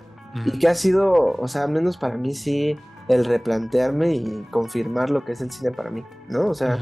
Y que ha sido, o sea, menos para mí sí, el replantearme y confirmar lo que es el cine para mí, ¿no? O sea,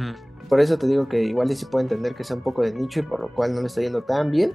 por eso te digo que igual y sí puedo entender que sea un poco de nicho y por lo cual no le está yendo tan bien,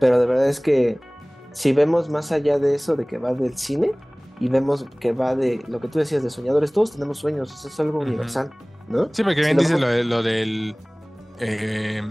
pero de verdad es que si vemos más allá de eso, de que va del cine, y vemos que va de lo que tú decías de soñadores, todos tenemos sueños, eso es algo Ujú. universal, ¿no? Sí, porque Si bien lo dices lo, de- lo del. eh,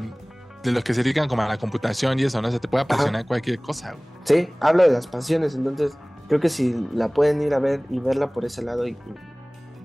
de los que se dedican como a la computación y eso, ¿no? Se te puede apasionar cualquier cosa, güey. Sí, habla de las pasiones, entonces creo que si la pueden ir a ver y verla por ese lado y, y-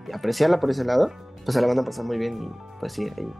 y apreciarla por ese lado, pues se la van a pasar muy bien y pues sí, ahí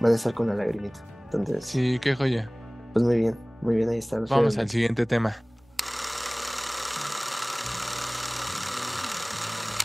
van a estar con la lagrimita. Entonces, Sí, qué joya. pues muy bien, muy bien, ahí está. Vamos al siguiente tema.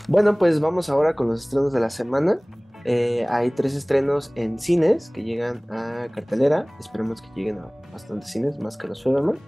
Bueno, pues vamos ahora con los estrenos de la semana. Eh, hay tres estrenos en cines que llegan a cartelera. Esperemos que lleguen a bastantes cines, más que los Spider-Man.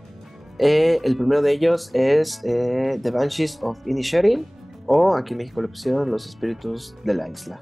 Eh, el primero de ellos es eh, The Banshees of Inisherin, o aquí en México le pusieron Los Espíritus de la Isla.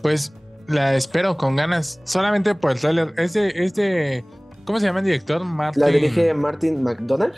Pues la espero con ganas, solamente por el trailer. Es de, es de- ¿Cómo se llama el director? Martin. La dirige Martin McDonagh,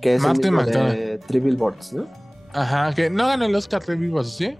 que es Martin el mismo de Three Billboards, ¿no? Ajá, que no ganó el Oscar de vivos, ¿sí?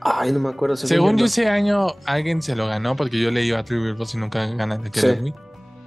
Ay, no me acuerdo. Según no. yo ese año alguien se lo ganó porque yo leí a Three Billboards y nunca ganan Sí. Killing Me.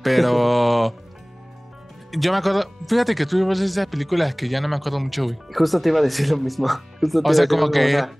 Pero yo me acuerdo, fíjate que Three Billboards es esa película que ya no me acuerdo mucho, güey. Justo te iba a decir lo mismo. Justo te O sea, como mismo, que- o sea,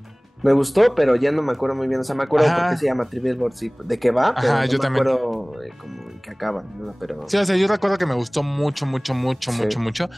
me gustó, pero ya no me acuerdo muy bien. O sea, me acuerdo Ajá. por qué se llama Three Billboards y de qué va, pero Ajá, no yo me también. acuerdo eh, como en qué acaban, ¿no? Pero Sí, o sea, yo recuerdo que me gustó mucho, mucho, mucho, Sí. mucho, mucho.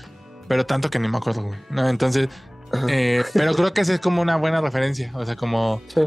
Pero tanto que ni me acuerdo, güey. No, entonces, eh, pero creo que esa es como una buena referencia. O sea, como Sí.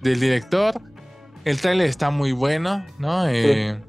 del director. El tráiler está muy bueno, ¿no? Eh,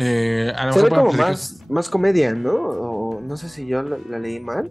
eh, a lo Se ve como más, más comedia, ¿no? O no sé si yo la, la leí mal.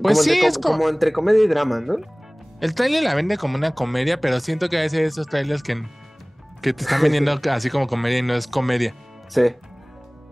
Pues Como sí, entre, es como, entre comedia y drama, ¿no? El tráiler la vende como una comedia, pero siento que a veces esos trailers que, que te están vendiendo así como comedia y no es comedia. Sí.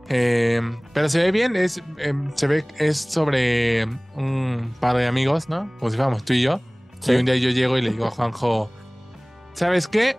Eh, pero se ve bien, es, eh, se ve, es sobre un par de amigos, ¿no? Como si fuéramos tú y yo. Sí. Y un día yo llego y le digo a Juanjo, ¿sabes qué?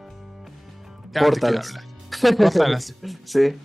Ya hablar. Córtalas. Sí,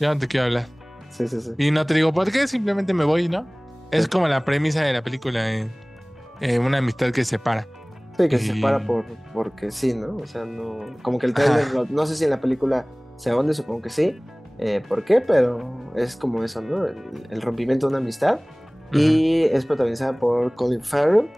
Ya no te quiero hablar. sí, sí, sí. Y no te digo, ¿por qué? Simplemente me voy, ¿no? Es Sí. como la premisa de la película, eh, eh, una amistad que separa. Sí, que se Y- para por, porque sí, ¿no? O sea, no. Como que el trailer, lo- no sé si en la película se ahonde, supongo que sí. Eh, ¿Por qué? Pero es como eso, ¿no? El, el rompimiento de una amistad. Y es protagonizada por Colin Farrell,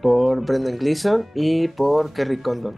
por Brendan Gleeson y por Kerry Condon.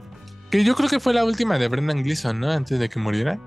Que yo creo que fue la última de Brendan Gleeson, ¿no? Antes de que muriera.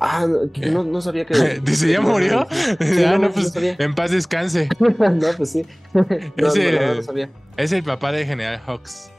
Ah, no, sabía que. Dice, ¿ya murió? Sí, ah, no, pues en paz descanse. no, pues sí. No, verdad no sabía. Es el papá de General Hawks.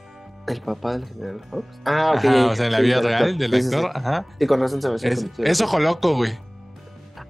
El papá del general Fox. Ah, ok. Ajá, o sea, en la sí, vida del real del actor. Ajá. Sí, con razón se me Es, es ojo loco, güey.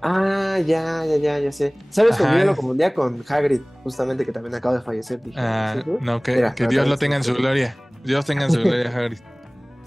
Ah, ya, ya, ya, ya sé. ¿Sabes cómo yo lo confundía con Hagrid? Justamente que también acaba de fallecer. Dije, Ah, no, que, Mira, que Dios lo tenga en su gloria. Dios tenga en su gloria, Hagrid.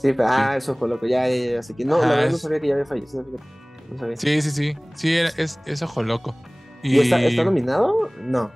Sí, pero, ah, eso fue loco. Ya, ya, ya. Así que no, Ajá, la verdad no sabía que ya había fallecido. No sabía. Sí, sí, sí. Sí, era- es, es ojo loco. ¿Y, está, está nominado? No.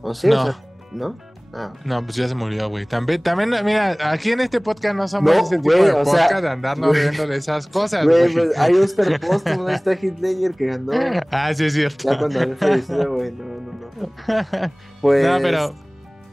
¿O sí? O No. sea, ¿No? Ah. No, pues ya se murió, güey. También, también, mira, aquí en este podcast no somos No, ese tipo de o sea, podcast de andarnos viendo de esas cosas, Güey, pues, hay Oscar Póstumo, ahí está Ledger que ganó. Ah, sí, es cierto. Ya cuando había fallecido, güey. No, no, no. Pues. No, pero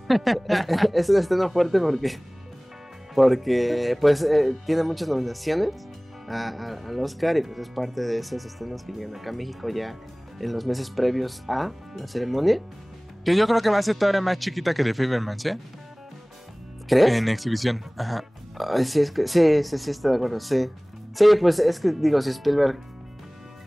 es una escena fuerte porque. Porque, pues, eh, tiene muchas nominaciones a- a- al Oscar y pues es parte de esas escenas que llegan acá a México ya en los meses previos a la ceremonia. que yo creo que va a ser todavía más chiquita que The Favormans, ¿eh? ¿Crees? En exhibición. Ajá. Ay, sí, es que, sí, sí, sí, estoy de acuerdo, sí. Sí, pues es que digo, si Spielberg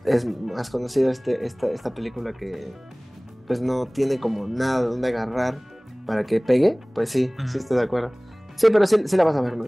es más conocido este, esta, esta película que pues no tiene como nada de dónde agarrar para que pegue, pues sí, sí estoy de acuerdo. Sí, pero sí, sí la vas a ver, ¿no?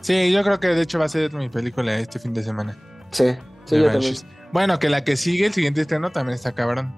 Sí, yo creo que de hecho va a ser mi película este fin de semana. Sí, sí, yo también. Bueno, que la que sigue, el siguiente estreno también está cabrón.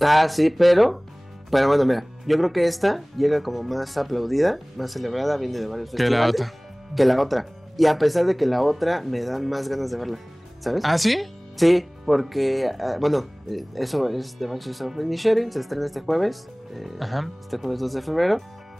Ah, sí, pero, pero bueno, mira, yo creo que esta llega como más aplaudida, más celebrada, viene de varios Que la festivales, otra. Que la otra. Y a pesar de que la otra me dan más ganas de verla, ¿sabes? ¿Ah, sí? Sí, porque, ah, bueno, eh, eso es The Banshees of Inisherin, se estrena este jueves, eh, Ajá. este jueves 2 de febrero.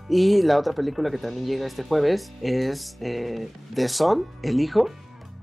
Y la otra película que también llega este jueves es eh, The Son, El Hijo,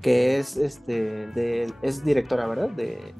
que es este de, es directora, ¿verdad? De,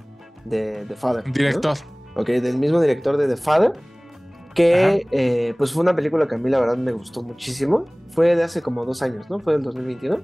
de The Father. ¿no? Director. Ok, del mismo director de The Father. Que eh, pues fue una película que a mí la verdad me gustó muchísimo. Fue de hace como dos años, ¿no? Fue del 2021.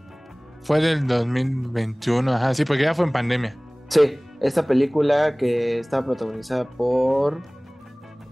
Fue del 2021, ajá, sí, porque ya fue en pandemia. Sí, esta película que estaba protagonizada por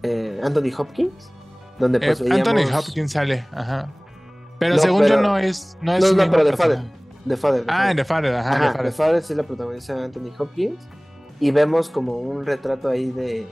eh, Anthony Hopkins, donde Eh, pues veíamos... Anthony Hopkins sale, ajá. Pero No, según pero- yo no es, no es No, no, pero The personaje. Father. The Father. The Ah, The Father, ajá, Ajá, The Father. Father sí la protagoniza Anthony Hopkins y vemos como un retrato ahí de, de-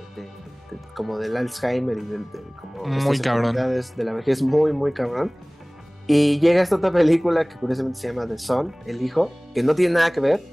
de- como del Alzheimer y del, de, como Muy cabrón. de la vejez muy muy cabrón y llega esta otra película que curiosamente se llama The Son el hijo que no tiene nada que ver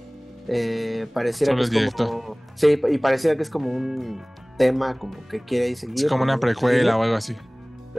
eh, pareciera Solo que es como sí y pareciera que es como un tema como que quiere seguir Es como una precuela o algo así.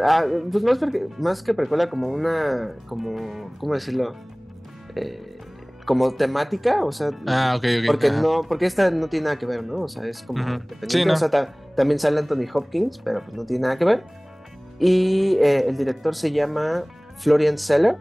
Ah, pues más, porque, más que precuela, como una, como, ¿cómo decirlo? Eh, como temática, o sea, Ah, porque ajá. no, porque esta no tiene nada que ver, ¿no? O sea, es como Ujú. independiente, Sí, ¿no? o sea, ta- también sale Anthony Hopkins, pero pues no tiene nada que ver. Y eh, el director se llama Florian Seller,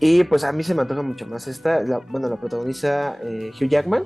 y pues a mí se me antoja mucho más esta, la- bueno, la protagoniza eh, Hugh Jackman,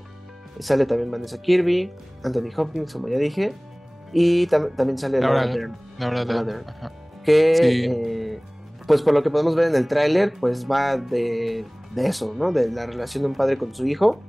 sale también Vanessa Kirby, Anthony Hopkins, como ya dije, y tam- también sale Laura Laura Dern. Laura que Sí. eh, pues por lo que podemos ver en el tráiler pues va de, de eso, ¿no? De la relación de un padre con su hijo,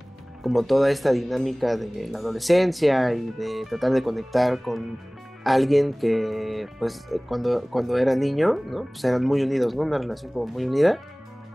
como toda esta dinámica de la adolescencia y de tratar de conectar con alguien que pues cuando, cuando era niño, ¿no? Pues eran muy unidos, ¿no? Una relación como muy unida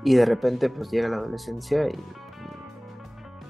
y de repente pues llega la adolescencia y,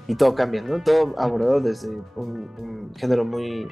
y, y todo cambia, ¿no? Todo abordado desde un, un género muy,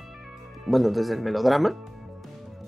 bueno, desde el melodrama.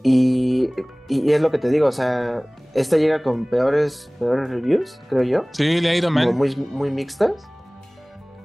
Y, y- es lo que te digo, o sea, esta llega con peores, peores reviews, creo yo, Sí, le ha ido mal. muy, muy mixtas,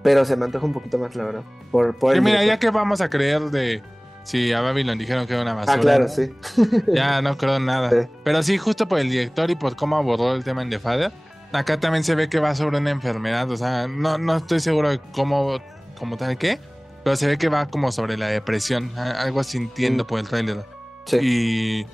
pero se me antoja un poquito más, la verdad. Por, por mira, ya que vamos a creer de si a Babylon dijeron que era una basura. Ah, claro, sí. Ya no creo nada. Sí. Pero sí, justo por el director y por cómo abordó el tema en The Father. Acá también se ve que va sobre una enfermedad. O sea, no, no estoy seguro de cómo, como tal qué. Pero se ve que va como sobre la depresión. Algo así entiendo Mm. por el trailer. Sí. Y.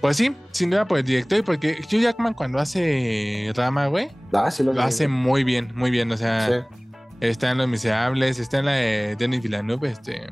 Pues sí, sin duda por el director y porque Hugh Jackman cuando hace drama, güey, Ah, sí lo, lo hace muy bien, muy bien. O sea, Sí. está en Los Miserables, está en la de Denis Villeneuve, este.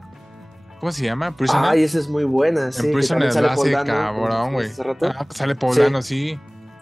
¿Cómo se llama? Prisoner. Ay, esa es muy buena, sí. en Prisoner lo hace cabrón, güey. Ah, sale poblano, sí.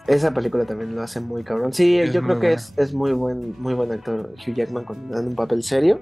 Esa película también lo hace muy cabrón. Sí, Es yo creo que es, es muy buen, muy buen actor Hugh Jackman cuando un papel serio.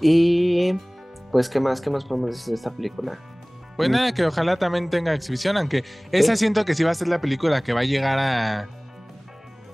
Y pues, ¿qué más? ¿Qué más podemos decir de esta película? Pues Mm. nada, que ojalá también tenga exhibición, aunque esa siento que sí va a ser la película que va a llegar a.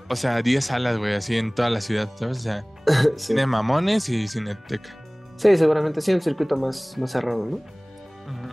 O sea, 10 salas, güey, así en toda la ciudad, ¿sabes? O sea, sí. cine mamones y cineteca. Sí, seguramente sí, un circuito más, más cerrado, ¿no?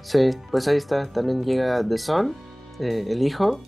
Sí, pues ahí está. También llega The Son, eh, el hijo.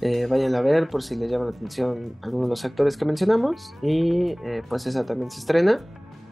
Eh, vayan a ver por si les llama la atención algunos de los actores que mencionamos. Y eh, pues esa también se estrena.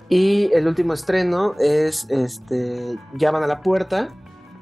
Y el último estreno es este Llaman a la puerta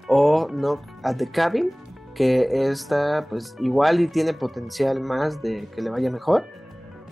o Knock at the Cabin, que esta pues igual y tiene potencial más de que le vaya mejor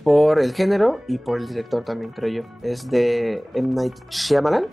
por el género y por el director también creo yo. Es de M. Night Shyamalan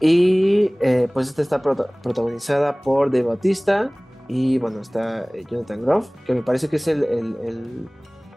y eh, pues esta está protagonizada por Dave Bautista y bueno está eh, Jonathan Groff, que me parece que es el,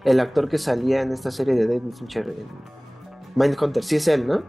el, actor que salía en esta serie de David Fincher, en Mindhunter. Sí es él, ¿no?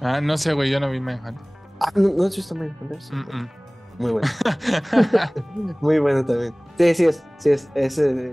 Ah, no sé, güey, yo no vi Mindhunter. Ah, ¿no, has visto Mindhunter? Sí, muy bueno. Muy bueno también. Sí, sí es. Sí es. Es el,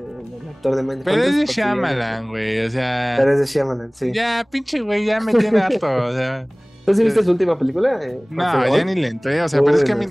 actor de Mindhunter. Pero es de Shyamalan, güey. O sea. Pero es de Shyamalan, sí. Ya, pinche güey, ya me tiene harto. O sea. ¿Tú sí viste su última película? Eh, no, ya ni le entré. O sea, pero es que a mí.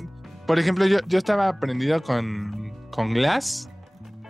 Por ejemplo, yo, yo estaba aprendido con, con Glass,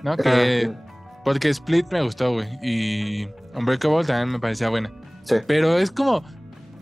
¿no? Que. Ah, porque Split me gustó, güey. Y Unbreakable también me parecía buena. Sí. Pero es como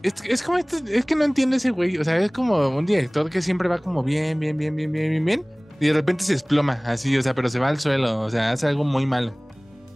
es, es como este, es que no entiendo ese güey. O sea, es como un director que siempre va como bien, bien, bien, bien, bien, bien, bien. Y de repente se desploma así, o sea, pero se va al suelo. O sea, hace algo muy malo.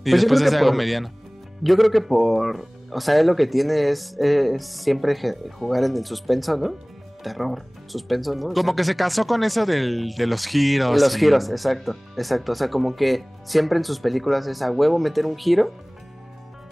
Y pues después hace algo mediano. Yo creo que por. O sea, él lo que tiene es, siempre jugar en el suspenso, ¿no? Terror, suspenso, ¿no? como que se casó con eso del, de los giros. Los giros, exacto, exacto. O sea, como que siempre en sus películas es a huevo meter un giro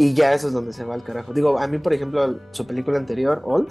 y ya eso es donde se va al carajo. Digo, a mí, por ejemplo, su película anterior, Old,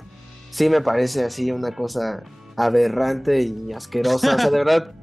sí me parece así una cosa aberrante y asquerosa. o sea, de verdad,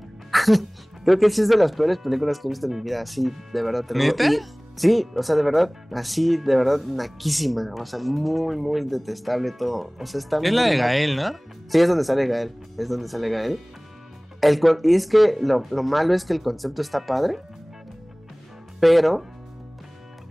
creo que sí es de las peores películas que he visto en mi vida, así, de verdad. Te lo Sí, o sea, de verdad, así, de verdad, naquísima. O sea, muy, muy detestable todo. O sea, está Es la de Gael, ¿no? Sí, es donde sale Gael. Es donde sale Gael. El, y es que lo, lo malo es que el concepto está padre, pero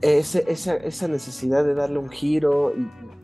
esa, necesidad de darle un giro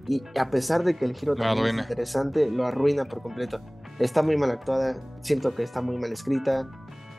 y, a pesar de que el giro también es interesante, lo arruina por completo. Está muy mal actuada, siento que está muy mal escrita.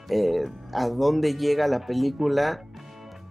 Eh, a dónde llega la película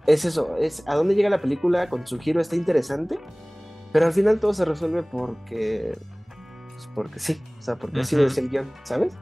es eso, es a dónde llega la película con su giro está interesante, pero al final todo se resuelve porque, pues porque sí, o sea, porque así es el guion, ¿sabes?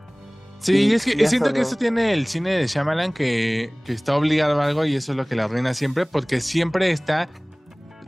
Sí, es que siento que eso tiene el cine de Shyamalan que, que, está obligado a algo y eso es lo que la arruina siempre, porque siempre está.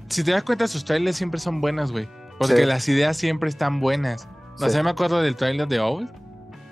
Si te das cuenta, sus trailers siempre son buenas, güey. Porque las ideas siempre están buenas. O sea, me acuerdo del trailer de Owl.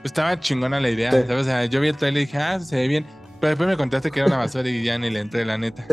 Estaba chingona la idea, ¿sabes? O sea, yo vi el trailer y dije, ah, se ve bien. Pero después me contaste que era una basura y ya ni le entré, la neta.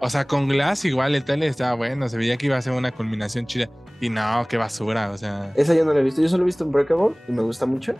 O sea, con Glass igual el trailer estaba bueno, se veía que iba a ser una culminación chida. Y no, qué basura, o sea. Esa ya no la he visto, yo solo he visto Unbreakable y me gusta mucho.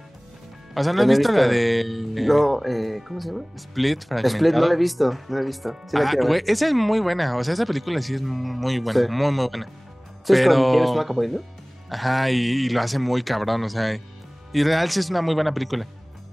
O sea, ¿no has visto, la de. No, eh, ¿cómo se llama? Split, fragmentado. Split no la he visto, no la he visto. ah, güey, esa es muy buena. O sea, esa película sí es muy buena, muy, muy buena. Sí, Pero... es con McAvoy, ¿no? Ajá, y, lo hace muy cabrón, o sea. Y real sí es una muy buena película.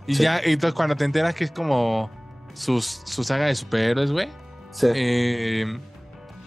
Y ya, entonces cuando te enteras que es como sus, su saga de superhéroes, güey. Sí. Eh,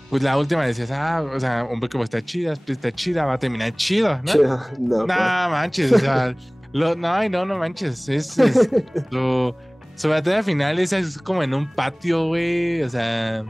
pues la última decías, ah, o sea, hombre, como está chida, Split está chida, va a terminar chido, ¿no? Chido. No, no manches, o sea. Lo, no, no, no manches. Es, su, batalla final es, es, como en un patio, güey. O sea.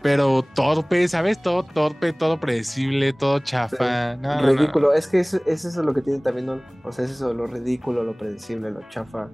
Pero torpe, ¿sabes? Todo torpe, todo predecible, todo chafa. ridículo. Es que es, es, eso lo que tiene también, ¿no? O sea, es eso, lo ridículo, lo predecible, lo chafa.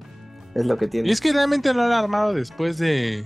Es lo que tiene. Y es que realmente lo han armado después de.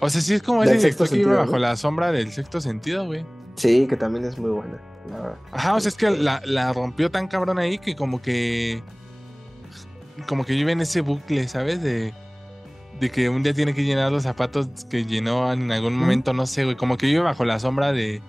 O sea, sí es como ese director que iba bajo la sombra del sexto sentido, güey. Sí, que también es muy buena. Ajá, o sea, es que la, la rompió tan cabrón ahí que como que como que vive en ese bucle, ¿sabes? De, de que un día tiene que llenar los zapatos que llenó en algún momento, no sé, güey. Como que vive bajo la sombra de,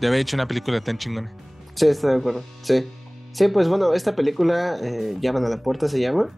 de haber hecho una película tan chingona. Sí, estoy de acuerdo. Sí. Sí, pues bueno, esta película, eh, Llaman a la puerta se llama.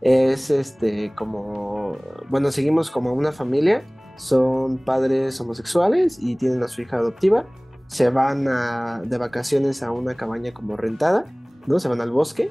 Es este como. Bueno, seguimos como una familia. Son padres homosexuales y tienen a su hija adoptiva. Se van a, de vacaciones a una cabaña como rentada, ¿no? Se van al bosque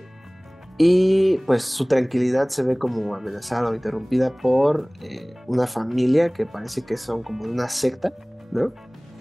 y pues su tranquilidad se ve como amenazada o interrumpida por eh, una familia que parece que son como una secta, ¿no?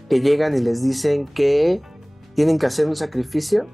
Que llegan y les dicen que tienen que hacer un sacrificio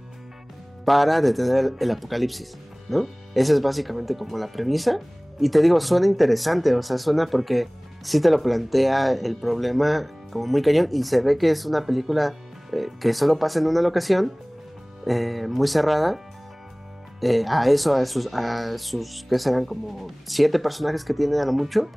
para detener el apocalipsis, ¿no? Esa es básicamente como la premisa. Y te digo, suena interesante, o sea, suena porque sí te lo plantea el problema como muy cañón y se ve que es una película eh, que solo pasa en una locación, eh, muy cerrada, eh, a eso, a sus, a sus, que serán como siete personajes que tiene a lo mucho.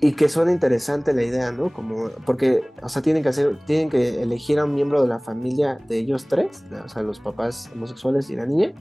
y que suena interesante la idea, ¿no? Como, porque, o sea, tienen que hacer, tienen que elegir a un miembro de la familia de ellos tres, o sea, los papás homosexuales y la niña,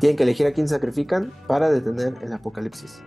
tienen que elegir a quién sacrifican para detener el apocalipsis.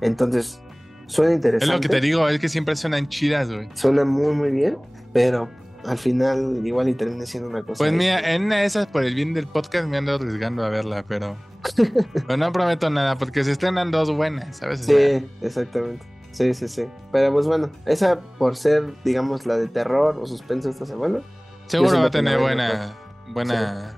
Entonces, suena interesante. Es lo que te digo, es que siempre suenan chidas, güey. Suena muy, muy bien, pero al final igual y termina siendo una cosa. Pues mira, en una de esas, por el bien del podcast, me ando arriesgando a verla, pero, pero no prometo nada, porque se estrenan dos buenas, ¿sabes? O sea, Sí, exactamente. Sí, sí, sí. Pero pues bueno, esa por ser, digamos, la de terror o suspenso esta semana. seguro va a tener buena, buena,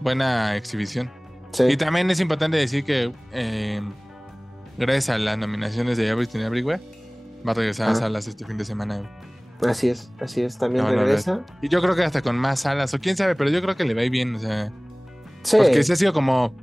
buena exhibición. Sí. Y también es importante decir que eh, gracias a las nominaciones de Everything Everywhere, va a regresar a Ajá. salas este fin de semana. Así es, así es. También No, no, no. regresa. Y yo creo que hasta con más salas, o quién sabe, pero yo creo que le va bien, o sea, Sí. porque sí ha sido como...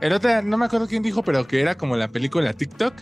El otro, no me acuerdo quién dijo, pero que era como la película TikTok.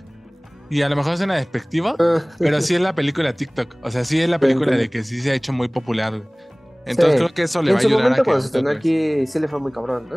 Y a lo mejor suena despectivo, Ah, pero sí es la película TikTok. O sea, sí es la película de que sí se ha hecho muy popular. Entonces Sí. creo que eso le en va a su ayudar momento a que... cuando se estrenó aquí sí le fue muy cabrón, ¿no?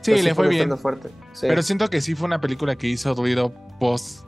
Sí, Pero le fue bien. estando fuerte. Pero siento que sí fue una película que hizo ruido post,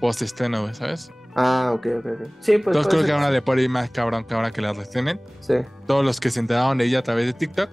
post estreno, ¿sabes? Ah, ok, ok, ok. Sí, pues. Entonces creo que ahora le puede ir más cabrón que ahora que la restrenen. Sí, Todos los que se enteraron de ella a través de TikTok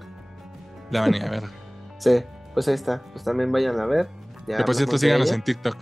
la van a ir a ver. sí. Pues ahí está. Pues también vayan a ver. Ya que por cierto, síganos en TikTok.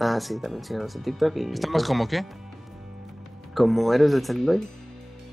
Ah, sí, también síganos en TikTok. Y, ¿Estamos pues, como qué? como héroes del celular.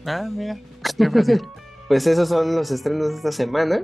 Ah, mira. Qué fácil. Pues esos son los estrenos de esta semana.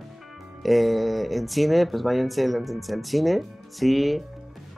Eh, en cine, pues váyanse, láncense al cine. Si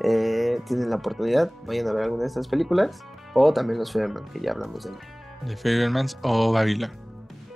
eh, tienen la oportunidad, vayan a ver alguna de estas películas. O también los Federman, que ya hablamos de él. De Fablemans o Babylon.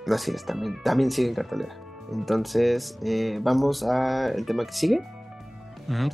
Así es, también, también sigue en cartelera. Entonces, eh, vamos al tema que sigue.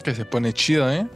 Que se pone chido, ¿eh?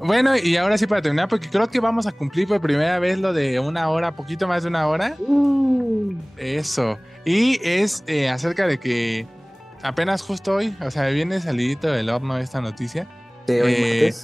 Bueno, y ahora sí para terminar, porque creo que vamos a cumplir por primera vez lo de una hora, poquito más de una hora. Eso. Y es eh, acerca de que apenas justo hoy, o sea, viene salidito del horno esta noticia, De hoy Eh,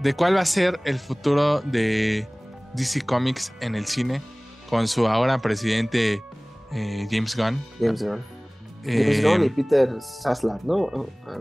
de cuál va a ser el futuro de DC Comics en el cine con su ahora presidente eh, James Gunn. James Gunn. Eh, James Gunn y Peter Saslat, ¿no?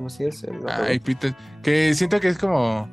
Así es. el- Ay, Peter. Que siento que es como.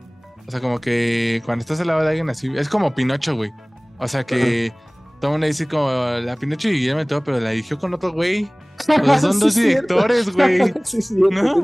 O sea, como que cuando estás al lado de alguien así. Es como Pinocho, güey. O sea que. El mundo dice como la Pinocho y Guillermo y todo, pero la dirigió con otro güey. Son Sí, dos directores, güey. sí, sí, ¿No?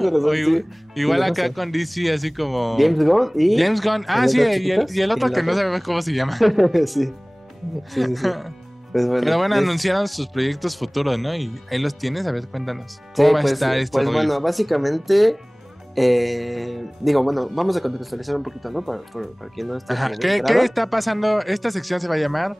igual, acá con DC, así como. James Gunn y. James Gunn. Ah, ¿El sí, y el, chiquitos? y el otro Y que no sabemos cómo se llama. sí. Sí, sí, sí. Pues bueno. Pero bueno, es- anunciaron sus proyectos futuros, ¿no? Y ahí los tienes. A ver, cuéntanos. Sí, ¿Cómo va pues, a estar este pues rollo? bueno, básicamente, eh, digo, bueno, vamos a contextualizar un poquito, ¿no? Para, por- para quien no Ajá. tan ¿Qué, qué está pasando? Esta sección se va a llamar.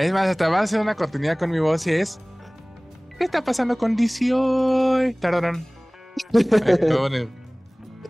Es más, hasta va a ser una continuidad con mi voz y es. ¿Qué está pasando con DC hoy? Poner-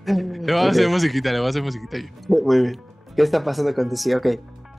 Le voy a hacer musiquita, le voy a hacer musiquita yo. Muy bien. ¿Qué está pasando con DC? Ok.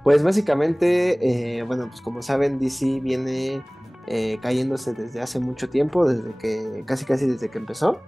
Pues básicamente, eh, bueno, pues como saben, DC viene eh, cayéndose desde hace mucho tiempo, desde que, casi casi desde que empezó,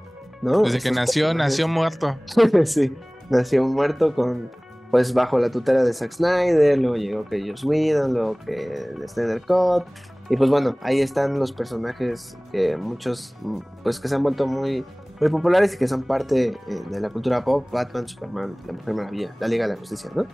¿no? Desde que nació, personajes- nació muerto. sí, nació muerto con, pues bajo la tutela de Zack Snyder, luego llegó que Joss Whedon, luego que Snyder Cut, y pues bueno, ahí están los personajes que muchos, mm, pues que se han vuelto muy, muy populares y que son parte eh, de la cultura pop, Batman, Superman, La Mujer Maravilla, La Liga de la Justicia, ¿no?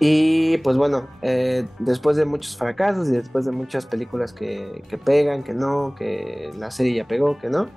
Y pues bueno, eh, después de muchos fracasos y después de muchas películas que, que pegan, que no, que la serie ya pegó, que no,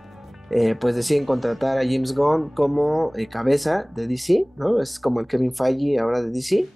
eh, pues deciden contratar a James Gunn como eh, cabeza de DC, ¿no? Es como el Kevin Feige ahora de DC.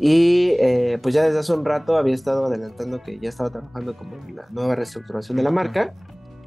Y eh, pues ya desde hace un rato había estado adelantando que ya estaba trabajando como en la nueva reestructuración de la marca.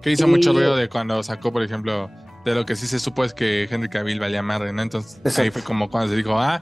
Que hizo Y- mucho ruido de cuando sacó, por ejemplo, de lo que sí se supo es que Henry Cavill valía madre, ¿no? Entonces ahí fue como cuando se dijo, ah,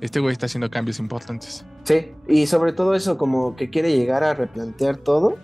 este güey está haciendo cambios importantes. Sí, y sobre todo eso, como que quiere llegar a replantear todo.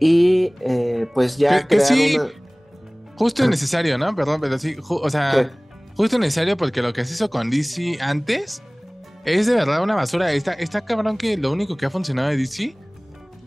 Y eh, pues ya Que- sí. una. Justo y necesario, ¿no? Perdón, pero sí, o sea, ¿Qué? justo y necesario porque lo que se hizo con DC antes es de verdad una basura. Está, está cabrón que lo único que ha funcionado de DC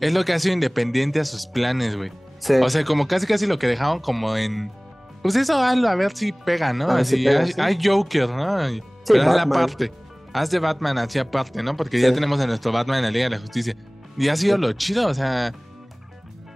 es lo que ha sido independiente a sus planes, güey. Sí. O sea, como casi casi lo que dejaron como en... Pues eso hazlo a ver si pega, ¿no? Así, si pega, hay, sí. hay Joker, ¿no? Sí, pero haz la parte. Haz de Batman así aparte, ¿no? Porque ya tenemos a nuestro Batman en la Liga de la Justicia. Y ha sido lo chido, o sea...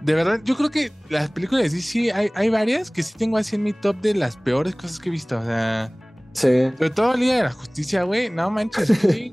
De verdad, yo creo que las películas de DC hay, hay varias que sí tengo así en mi top de las peores cosas que he visto. O sea, Sí. Sobre todo Liga de la Justicia, güey. No manches, güey.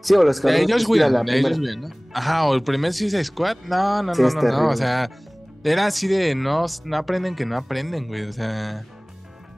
Sí, o los que la güey, ¿no? Ajá, o el primer Suicide Squad. No, no, Sí, no, no, no. O sea, era así de no, no aprenden que no aprenden, güey. O sea,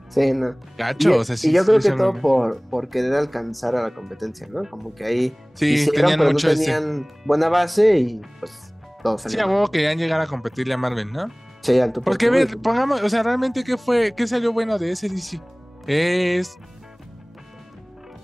Sí, no. gacho. y, o sea, sí, y yo creo que todo por, por querer alcanzar a la competencia, ¿no? Como que ahí Sí, hicieron, tenían pero mucho no ese. tenían buena base y pues todo Sí, a huevo querían llegar a competirle a Marvel, ¿no? Sí, alto Porque, pongamos, o sea, realmente, ¿qué fue? ¿Qué salió bueno de ese DC? Es.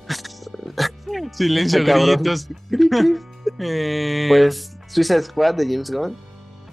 Silencio, grillitos. Eh, Pues Suicide Squad de James Gunn.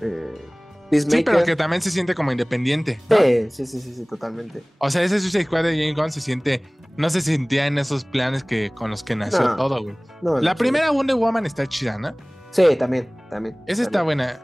Eh, sí, pero que también se siente como independiente. ¿no? Sí, sí, sí, sí, sí, totalmente. O sea, ese Suicide Squad de James Gunn se siente. No se sentía en esos planes que con los que nació No. todo, güey. No, La primera Wonder Woman está chida, ¿no? Sí, también, también. Esa está buena.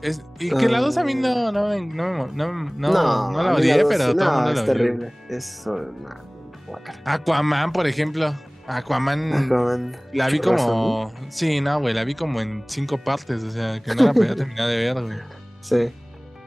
Es, y que la dos a mí no, no, no, no, no, no, la odié, pero no, es terrible. Es una guacala. Aquaman, por ejemplo. Aquaman. Aquaman, La vi como. Sí, no, güey, la vi como en cinco partes, o sea, que no la podía terminar de ver, güey. Sí. Eh,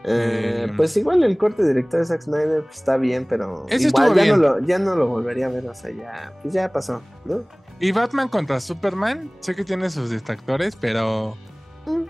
Eh, pues igual el corte director de Zack Snyder pues, está bien, pero igual ya, bien. No lo, ya no lo volvería a ver, o sea, ya, pues ya pasó, ¿no? Y Batman contra Superman, sé que tiene sus distractores, pero. Mm,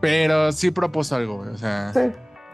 Pero sí propuso algo, güey, o sea. sí.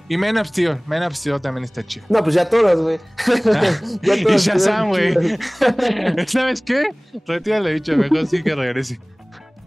Y Man of Steel, Man of Steel también está chido. No, pues ya todas, güey. Ya y Shazam, güey. ¿Sabes qué? Retira lo dicho, mejor sí que regrese.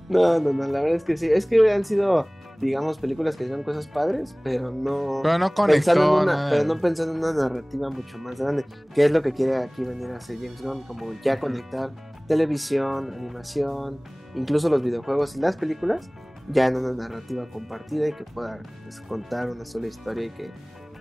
No, no, no, la verdad es que sí. Es que han sido, digamos, películas que hicieron cosas padres, pero no. Pero no pensando en conectó. una, pero no pensando en una narrativa mucho más grande, que es lo que quiere aquí venir a hacer James Gunn, como ya conectar televisión, animación, incluso los videojuegos y las películas, ya en una narrativa compartida y que pueda pues, contar una sola historia y que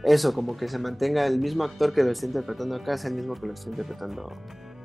eso, como que se mantenga el mismo actor que lo está interpretando acá, sea el mismo que lo está interpretando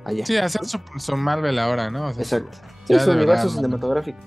allá. Sí, hacer su, su Marvel ahora, ¿no? O sea, Exacto. Sí, su universo cinematográfico.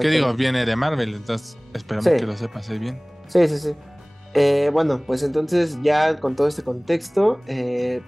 ¿Qué digo? Viene de Marvel, entonces esperamos Sí. que lo sepas ahí bien. Sí, sí, sí. Eh, bueno, pues entonces ya con todo este contexto, eh,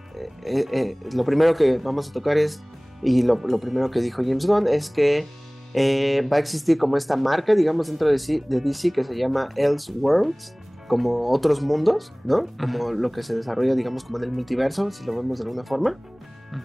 eh, lo primero que vamos a tocar es, y lo, lo primero que dijo James Gunn, es que eh, va a existir como esta marca, digamos, dentro de DC, de DC que se llama Elseworlds, como otros mundos, ¿no? Como lo que se desarrolla, digamos, como en el multiverso, si lo vemos de alguna forma.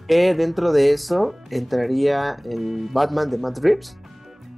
Que dentro de eso entraría el Batman de Matt Reeves,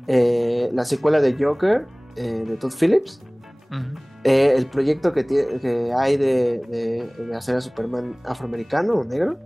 eh, la secuela de Joker eh, de Todd Phillips, Ujú. eh, el proyecto que, que hay de, de- de hacer a Superman afroamericano o negro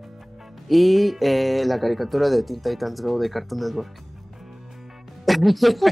y eh, la caricatura de Teen Titans Go de Cartoon Network.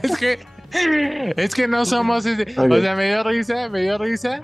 es que. Es que no somos ese. O sea, me dio risa, me dio risa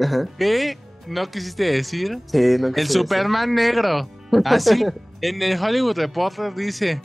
Ajá. que no quisiste decir Sí, no el quise Superman negro. Así, en el Hollywood Reporter dice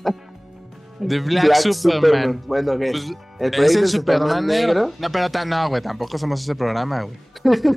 The. Black, Superman. Bueno, ok. Pues, el es el Superman negro. No, pero ta- no, güey, tampoco somos ese programa, güey.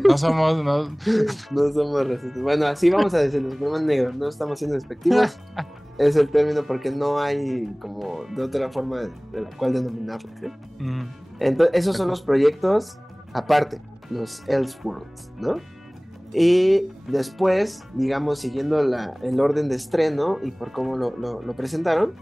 No somos, no. No somos racistas. Bueno, así vamos a decir, el Superman negro. No estamos siendo despectivos. es el término porque no hay como de otra forma de, de la cual denominarlo. ¿sí? Mm. Entonces, esos son los proyectos aparte, los Elseworlds, ¿no? Y después, digamos, siguiendo la- el orden de estreno y por cómo lo, lo- lo presentaron,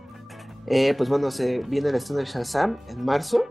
eh, pues bueno, se viene el estreno de Shazam en marzo,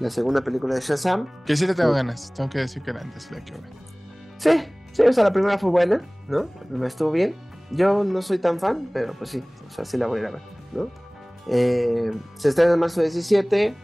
la segunda película de Shazam. Que sí le tengo Sí. ganas. Tengo que decir que la antes la quiero ver. Sí, sí, o sea, la primera fue buena, ¿no? Primera estuvo bien. Yo no soy tan fan, pero pues sí, o sea, sí la voy a ir a ver, ¿no? Eh, se estrena en marzo 17.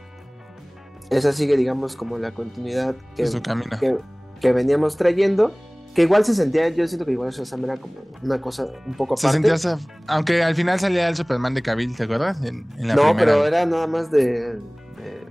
Esa sigue, digamos, como la continuidad que, que veníamos trayendo. Que igual se sentía, yo siento que igual Shazam era como una cosa un poco Se aparte. sentía esa- Aunque al final salía el Superman de Cavill, ¿te acuerdas? En, en la no, primera. pero era nada más de, de-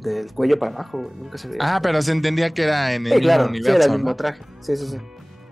del cuello para abajo, nunca se veía. Ah, pero se entendía que era en el Sí, mismo claro, sí, universo. era el mismo ¿no? traje. Sí, sí, sí.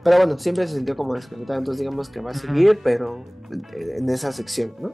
Pero bueno, siempre se sintió como desconectado, entonces digamos que va a seguir, pero en esa sección, ¿no?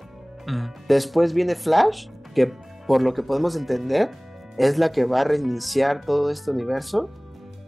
Después viene Flash, que por lo que podemos entender, es la que va a reiniciar todo este universo,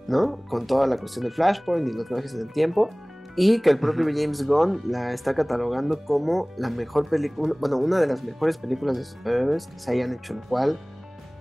¿no? Con toda la cuestión del Flashpoint y los viajes en el tiempo. Y que el propio. James Gunn la está catalogando como la mejor película, bueno, una de las mejores películas de superhéroes que se hayan hecho, lo cual,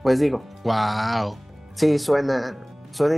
pues digo, Wow. sí que suena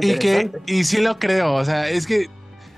Y que, interesante. y sí lo creo, o sea, es que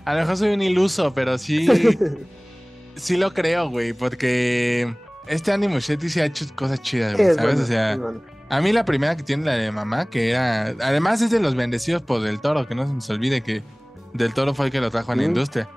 a lo mejor soy un iluso, pero sí, sí lo creo, güey, porque este Andy Muschietti sí ha hecho cosas chidas, güey, ¿sabes? bueno, o sea, bueno. A mí la primera que tiene la de mamá, que era, además es de los bendecidos por Del Toro, que no se nos olvide que Del Toro fue el que lo trajo a la industria.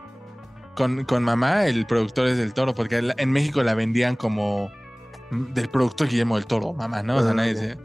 con, con mamá, el productor es del toro, porque en México la vendían como del productor Guillermo del Toro, mamá, ¿no? O sea, Ah, nadie se-.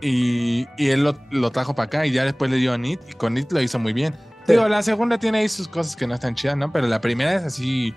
Y, y él lo, lo trajo para acá y ya después le dio a Nit y con Nit lo hizo muy bien. Sí. Digo, la segunda tiene ahí sus cosas que no están chidas, ¿no? Pero la primera es así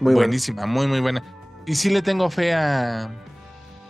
Muy buenísima, muy, muy buena. Y sí le tengo fe a,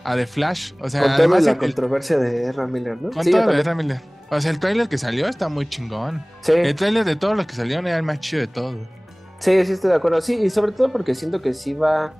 a The Flash. O sea, Con toda además la el- controversia de Ezra Miller, ¿no? con Sí, todo de. Ezra Miller. O sea, el tráiler que salió está muy chingón. Sí. El tráiler de todos los que salieron era el más chido de todos. Sí, sí estoy de acuerdo. Sí, y sobre todo porque siento que sí va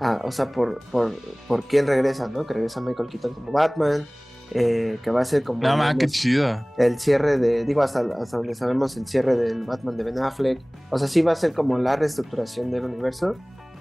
a, o sea, por, por, por quién regresa, ¿no? Que regresa Michael Keaton como Batman, eh, que va a ser como No más, qué digamos, chido. el cierre de, digo, hasta, hasta donde sabemos el cierre del Batman de Ben Affleck. O sea, sí va a ser como la reestructuración del universo.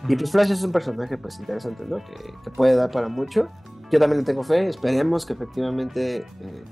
Y pues Flash es un personaje pues interesante, ¿no? Que, que puede dar para mucho. Yo también le tengo fe, esperemos que efectivamente eh,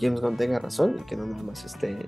James Gunn tenga razón y que no nada más esté,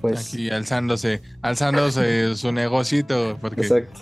pues... Aquí alzándose, alzándose su negocito. Porque, Exacto.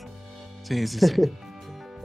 Sí, sí, sí.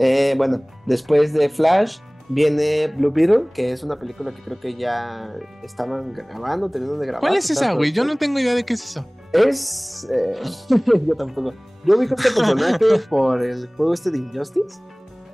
Eh, bueno, después de Flash viene Blue Beetle, que es una película que creo que ya estaban grabando, teniendo de grabar. ¿Cuál es esa, güey? Yo no tengo idea de qué es eso. Es... eh, yo tampoco. Yo ubico este personaje por el juego este de Injustice,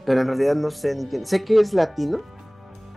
pero en realidad no sé ni quién. Sé que es latino.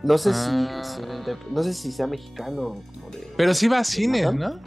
No sé Ah. si, interpre- no sé si sea mexicano o como de. Pero sí va a cines, Ajá. ¿no?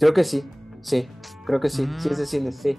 Creo que sí. Sí. Creo que sí. Sí Mm. es de cine, sí.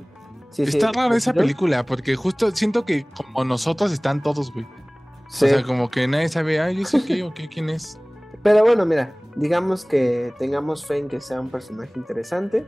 Sí, sí. Está rara esa ¿No? película, porque justo siento que como nosotros están todos, güey. Sí. O sea, como que nadie sabe, ay, ¿yo sé qué o qué? ¿Quién es? Pero bueno, mira, digamos que tengamos fe en que sea un personaje interesante.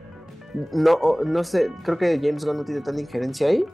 No, no sé, creo que James Gunn no tiene tanta injerencia ahí.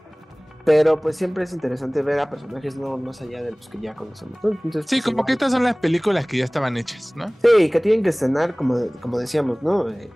Pero pues siempre es interesante ver a personajes no más allá de los que ya conocemos. ¿no? Entonces, Sí, pues, como igual- que estas son las películas que ya estaban hechas, ¿no? Sí, que tienen que estrenar, como, como decíamos, ¿no? Eh,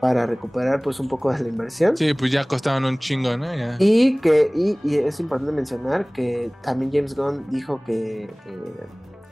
para recuperar pues un poco de la inversión. Sí, pues ya costaban un chingo, ¿no? Ya. Y que y, y es importante mencionar que también James Gunn dijo que eh,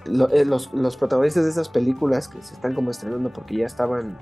lo- eh, los, los protagonistas de esas películas que se están como estrenando porque ya estaban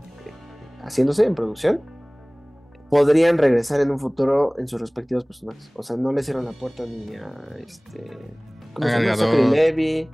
haciéndose en producción podrían regresar en un futuro en sus respectivos personajes. O sea, no le cierran la puerta ni a este ¿cómo A se llama? Zachary. Levi.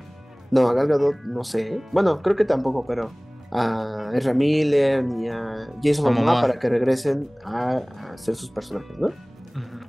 No, a Gal Gadot no sé. Bueno, creo que tampoco, pero a Ezra Miller ni a Jason Momoa Momoa. para que regresen a, a ser sus personajes, ¿no? Ujú.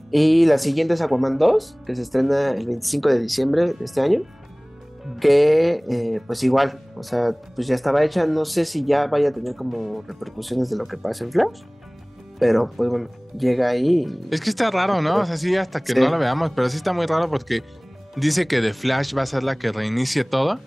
Y la siguiente es Aquaman 2, que se estrena el 25 de diciembre de este año. Que eh, pues igual, o sea, pues ya estaba hecha. No sé si ya vaya a tener como repercusiones de lo que pasa en Flash. Pero pues bueno, llega ahí. y- Es que está raro, ¿no? O sea, sí, hasta que Sí. no lo veamos, pero sí está muy raro porque dice que The Flash va a ser la que reinicie todo,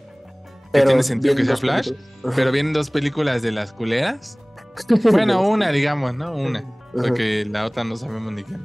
pero tiene sentido que sea Flash, películas. Pero vienen dos películas de las culeras. Bueno, una, digamos, ¿no? Una. Porque la otra no sabemos ni quién.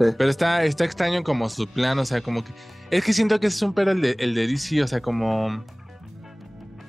Sí. Pero está, está extraño como su plan, o sea, como que. Es que siento que es un pero el de, el de DC, o sea, como.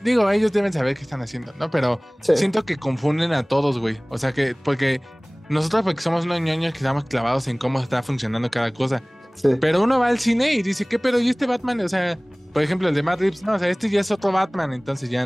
Digo, ellos deben saber qué están haciendo, ¿no? Pero Sí. siento que confunden a todos, güey. O sea, que. Porque nosotros, porque somos unos ñoños que estamos clavados en cómo está funcionando cada cosa. Sí. Pero uno va al cine y dice, ¿qué pedo? ¿Y este Batman? O sea, por ejemplo, el de Matt Reeves, no, o sea, este ya es otro Batman, entonces ya.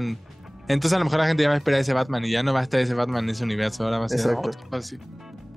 Entonces a lo mejor la gente ya va a esperar ese Batman y ya no va a estar ese Batman en ese universo, ahora va a ser Exacto. otro, así.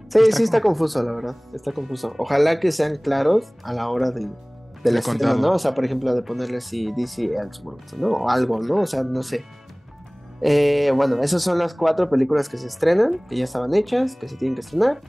Sí, Está sí está como- confuso, la verdad. Está confuso. Ojalá que sean claros a la hora De estreno, contarlo. ¿no? O sea, por ejemplo, de ponerle así DC Elseworlds, ¿no? O algo, ¿no? O sea, no sé. Eh, bueno, esas son las cuatro películas que se estrenan, que ya estaban hechas, que se tienen que estrenar,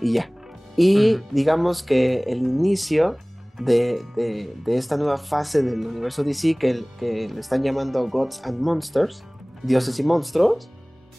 y ya. Y digamos que el inicio de, de- de esta nueva fase del universo DC, que, le están llamando Gods and Monsters, Dioses y Monstruos,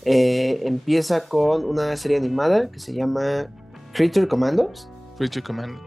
eh, empieza con una serie animada que se llama Creature Commandos, Creature Command.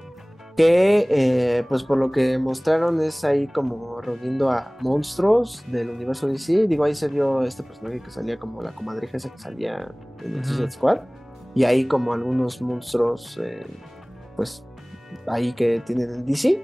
Que eh, pues por lo que mostraron es ahí como reuniendo a monstruos del universo DC. Digo, ahí se vio este personaje que salía como la comadreja esa que salía en. Suicide Squad. Y ahí como algunos monstruos, eh, pues ahí que tienen en DC.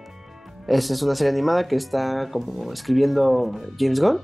Esa es una serie animada que está como escribiendo James Gunn.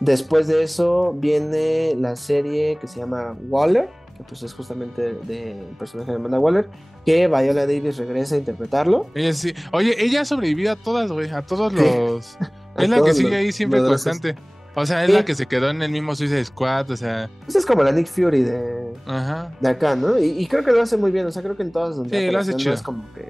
Después de eso viene la serie que se llama Waller, que pues es justamente del personaje de Amanda Waller, que Viola Davis regresa a interpretarlo. Ella sí. Oye, ella ha sobrevivido a todas, güey. A todos los. Es la que sigue los ahí siempre constante. O sea, es Sí. la que se quedó en el mismo Suicide Squad. O sea, Esa es como la Nick Fury de, ajá. de acá, ¿no? Y, y creo que lo hace muy bien, o sea, creo que en todas donde Sí, lo hace chido. no es como que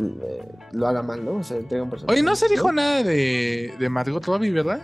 eh, lo haga mal, ¿no? O sea, entrega un personaje. Oye, no se dijo nada de, de Margot Robbie, ¿verdad?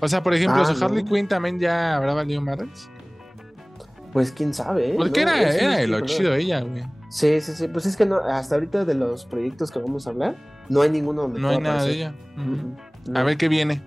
O sea, por ejemplo, Ah, su Harley no. Quinn también ya habrá valido madres. Pues quién sabe, ¿eh? Porque ¿no? era, era lo chido ella, güey. Sí, sí, sí. Pues es que no, hasta ahorita de los proyectos que vamos a hablar, no hay ninguno donde No hay nada de ella. A ver qué viene.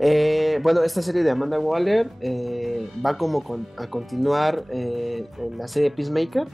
Eh, bueno, esta serie de Amanda Waller eh, va como con- a continuar eh, en la serie Peacemaker,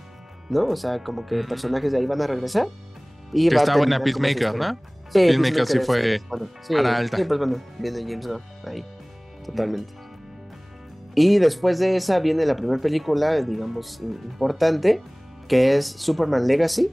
¿no? O sea, como que personajes de ahí van a regresar. Y Que va a está buena como esa Peacemaker. ¿no? Sí, Peacemaker sí fue es bueno. Sí, vara alta. sí, pues bueno, viene James Gunn ahí, totalmente. Y después de esa viene la primera película, digamos, im- importante, que es Superman Legacy,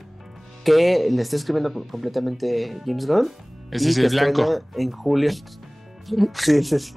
que le está escribiendo co- completamente James Gunn. Ese sí es blanco. En julio. sí, sí, sí.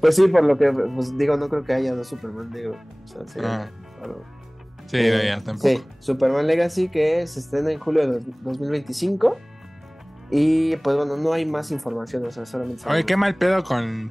Pues sí, por lo que pues, digo, no creo que haya dos Superman negros. O sea, sería Ah. Sí, Eh, no, ya tampoco. Sí, Superman Legacy que se estrena en julio de dos- 2025. Y pues bueno, no hay más información, o sea, solamente... Oye, qué mal pedo con,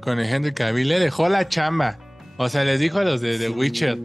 con el Henry Cavill. Le dejó la chamba. O sea, les dijo a los de The Sí, Witcher,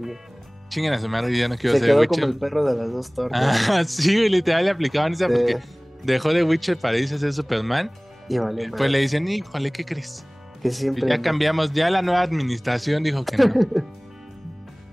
chinguen a su madre, yo no quiero Se ser quedó Witcher. como el perro de las dos tortas. Ah, sí, literal le aplicaban esa Sí, porque dejó de Witcher para irse a ser Superman. y vale, Pues madre, le dicen, híjole, ¿qué crees? que Y siempre... ya cambiamos, ya la nueva administración dijo que no.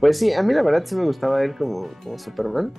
Pues sí, a mí la verdad sí me gustaba él como, como Superman.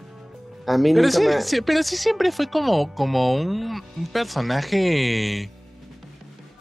A mí Pero nunca sí, me... sí, pero sí siempre fue como, como un, un personaje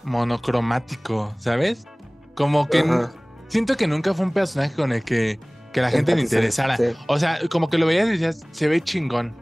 monocromático, ¿sabes? Como que Ajá, siento que nunca fue un personaje con el que, que la gente le interesara. Sí, O sea, como que lo veías y decías, se ve chingón,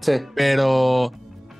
sí. pero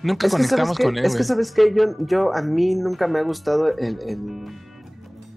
nunca Es que, ¿sabes conectamos con él. Es que. ¿sabes qué? Yo, yo, a mí nunca me ha gustado el, el,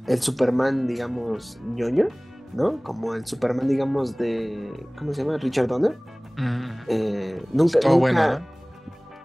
el Superman, digamos, ñoño, ¿no? Como el Superman, digamos, de. ¿Cómo se llama? Richard Donner. Mm, Eh, nunca, nunca.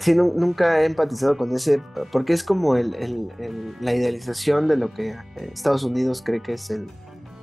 Sí, nu- nunca he empatizado con ese, porque es como el, el- el- la idealización de lo que eh, Estados Unidos cree que es el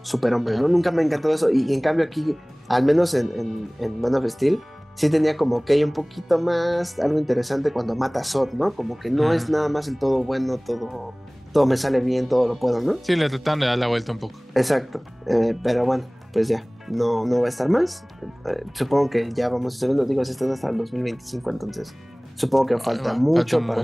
superhombre, ¿no? Nunca me ha encantado eso, y, y en cambio aquí, al menos en, en, en Man of Steel, sí tenía como que hay un poquito más, algo interesante cuando mata a Zod, ¿no? Como que no es nada más el todo bueno, todo, todo me sale bien, todo lo puedo, ¿no? Sí, le trataron de dar la vuelta un poco. Exacto, Eh, pero bueno, pues ya, no, no va a estar más. Eh, supongo que ya vamos a estar viendo, digo, se están hasta el 2025, entonces supongo que falta Ah, mucho para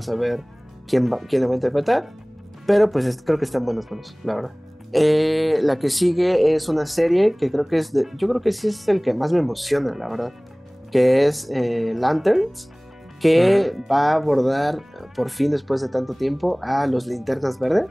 saber quién, va, quién lo va a interpretar, pero pues es- creo que están buenas manos, la verdad. Eh, la que sigue es una serie que creo que es, de, yo creo que sí es el que más me emociona, la verdad, que es eh, Lanterns, que va a abordar por fin después de tanto tiempo a los linternas verdes.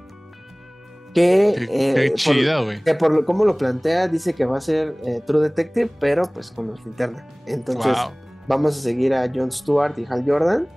Que, Qué, eh, qué por- que por lo, cómo lo plantea, dice que va a ser eh, True Detective, pero pues con los linternas. Entonces, Wow. Vamos a seguir a Jon Stewart y Hal Jordan,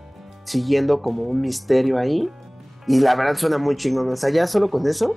siguiendo como un misterio ahí. Y la verdad suena muy chingón. O sea, ya solo con eso,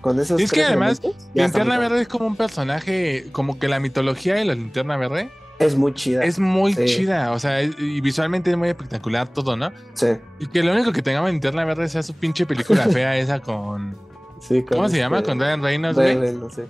con esos. Y es que además, Linterna Verde es como un personaje, como que la mitología de la Linterna Verde. Es muy chida. es muy Sí. chida. O sea, es- y visualmente es muy espectacular todo, ¿no? Sí, Y que lo único que tengamos en Linterna Verde sea su pinche película fea esa con. sí. con ¿Cómo se llama? este- Con Ryan Reynolds, Ryan. Reynolds, sí.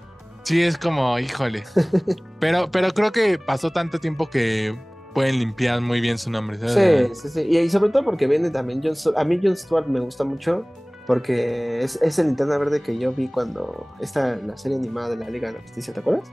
Sí, es como, híjole. Pero, pero creo que pasó tanto tiempo que pueden limpiar muy bien su nombre. ¿sabes? Sí, sí, sí. Y, sobre todo porque viene también Jon Stewart. A mí Jon Stewart me gusta mucho porque es, es el linterna verde que yo vi cuando esta la serie animada de la Liga de la Justicia, ¿te acuerdas?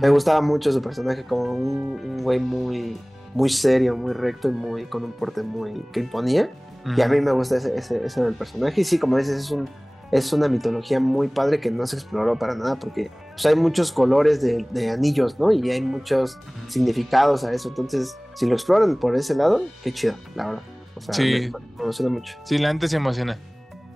Me gustaba mucho su personaje como un, un güey muy, muy serio, muy recto y muy con un porte muy que imponía. Y a mí me gusta ese, ese, ese del personaje. Y sí, como dices, es un es una mitología muy padre que no se exploró para nada porque pues, hay muchos colores de, de anillos, ¿no? Y hay muchos significados a eso. Entonces, si lo exploran por ese lado, qué chido, la verdad. O sea, Sí. me, me emociona mucho. Sí, la antes se emociona.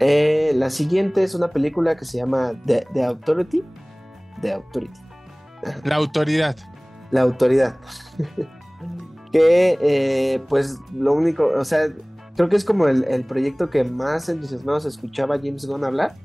Eh, la siguiente es una película que se llama The, The Authority. The Authority. La autoridad. La autoridad. que, eh, pues, lo único, o sea, creo que es como el, el proyecto que más entusiasmado se escuchaba James Gunn hablar.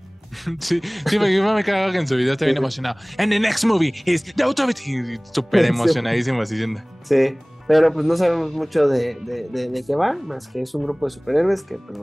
Sí, sí, porque yo me cago que en su video está bien emocionado. And the next movie is The Authority. Y Súper emocionadísimo así. Sí, pero pues no sabemos mucho de, de, de- de qué va, más que es un grupo de superhéroes que, pues,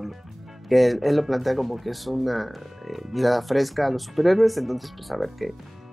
que él, él lo plantea como que es una eh, mirada fresca a los superhéroes, entonces pues a ver qué,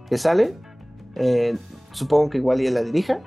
qué sale. Eh, supongo que igual y él la dirija.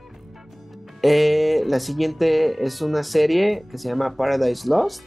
Eh, la siguiente es una serie que se llama Paradise Lost,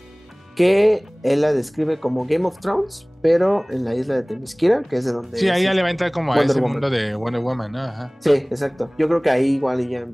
que él la describe como Game of Thrones, pero en la isla de Temisquira, que es de donde... Sí, ahí ya le va a entrar como a Wonder ese Woman. mundo de Wonder Woman, ¿no? Ajá. Sí, exacto. Yo creo que ahí igual ya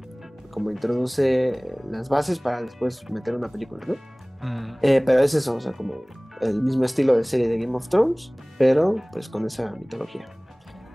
como introduce las bases para después meter una película, ¿no? Mm. Eh, pero es eso, o sea, como el mismo estilo de serie de Game of Thrones, pero pues con esa mitología.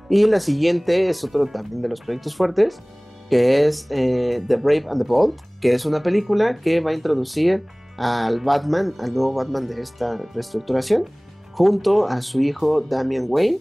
Y la siguiente es otro también de los proyectos fuertes, que es eh, The Brave and the Bold, que es una película que va a introducir al Batman, al nuevo Batman de esta reestructuración, junto a su hijo Damian Wayne,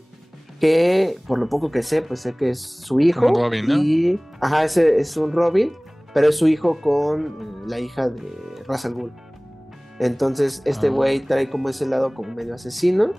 que por lo poco que sé, pues sé que es su hijo. Un Robin, ¿no? Y, ajá, ese es un Robin, pero es su hijo con eh, la hija de Ra's al Ghul. Entonces, este Ah. güey trae como ese lado como medio asesino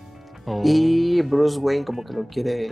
O- y Bruce Wayne como que lo quiere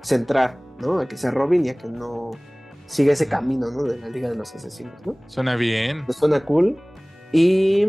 centrar, ¿no? A que sea Robin y a que no siga ese camino, ¿no? De la Liga de los Asesinos, ¿no? Suena bien. Entonces, suena cool. Y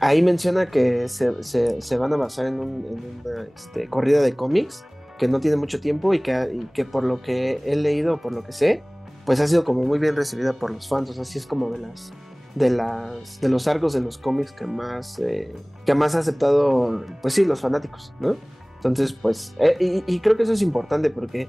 ahí menciona que se, se- se van a basar en, un- en una este, corrida de cómics que no tiene mucho tiempo y que, y que por lo que he leído, por lo que sé, pues ha sido como muy bien recibida por los fans. O sea, sí es como de las de las de los arcos de los cómics que más eh, que más ha aceptado pues sí los fanáticos no entonces pues eh, y, y creo que eso es importante porque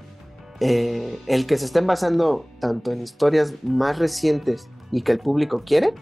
eh, el que se estén basando tanto en historias más recientes y que el público quiere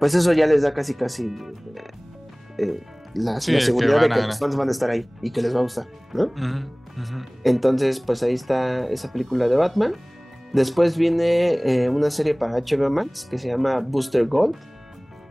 pues eso ya les da casi casi eh, eh, la, Sí, la que seguridad de que a los fans van a estar ahí y que les va a gustar no entonces, pues ahí está esa película de Batman. Después viene una serie para HBO Max que se llama Booster Gold,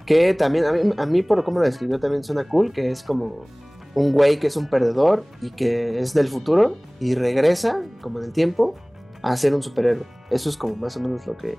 que también, a mí, a mí por cómo la describió, también suena cool, que es como un güey que es un perdedor y que es del futuro y regresa, como en el tiempo, a ser un superhéroe. Eso es como más o menos lo que,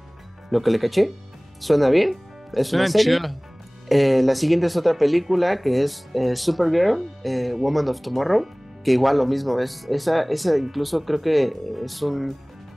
lo que le caché. Suena bien, es una serie. Eh, la siguiente es otra película que es eh, Supergirl, eh, Woman of Tomorrow, que igual lo mismo, es, esa, esa incluso creo que es un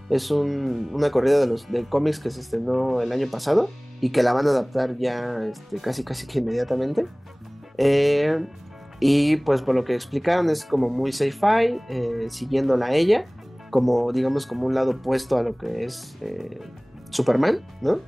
es un- una corrida de los de cómics que se estrenó el año pasado y que la van a adaptar ya este, casi casi que inmediatamente. Eh, y pues por lo que explicaron es como muy sci-fi, eh, siguiéndola a ella, como digamos como un lado opuesto a lo que es eh, Superman, ¿no?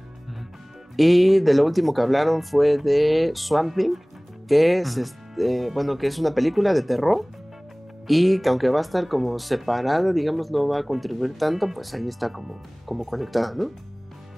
Y de lo último que hablaron fue de Swamp Thing, que es, este, bueno, que es una película de terror y que aunque va a estar como separada, digamos, no va a contribuir tanto, pues ahí está como, como conectada, ¿no?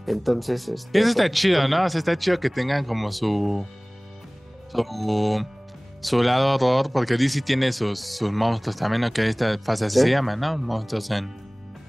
Entonces, este, Eso está pues, chido, ¿no? O sea, está chido que tengan como su. su. Su lado horror, porque DC tiene sus, sus monstruos también, ¿no? Que esta fase así Sí. se llama, ¿no? Monstruos en.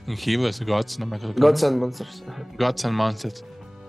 en Heroes, Gods, no me acuerdo. Gods and Monsters. Gods and Monsters.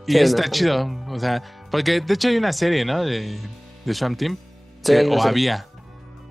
Y Sí, eso no, está chido, o sea, porque de hecho hay una serie, ¿no? De, de Swamp Team. Sí, que- o serie. había.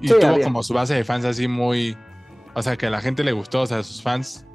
Y tuvo había. como su base de fans así muy. O sea, que a la gente le gustó, o sea, a sus fans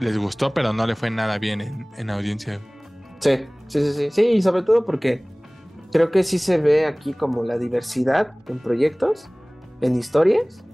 les gustó, pero no le fue nada bien en, en audiencia. Sí, sí, sí, sí. Sí, y sobre todo porque creo que sí se ve aquí como la diversidad en proyectos, en historias,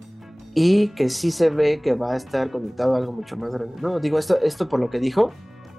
y que sí se ve que va a estar conectado a algo mucho más grande. No, digo, esto, esto por lo que dijo,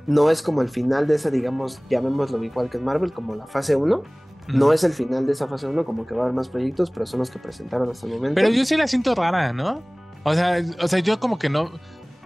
no es como el final de esa, digamos, llamémoslo igual que en Marvel, como la fase 1. No es el final de esa fase 1, como que va a haber más proyectos, pero son los que presentaron hasta el momento. Pero yo sí la siento rara, ¿no? O sea, o sea, yo como que no.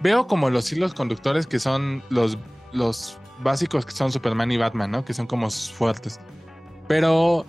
Veo como los hilos conductores que son los, los básicos que son Superman y Batman, ¿no? Que son como fuertes. Pero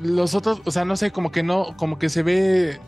los otros, o sea, no sé, como que no, como que se ve.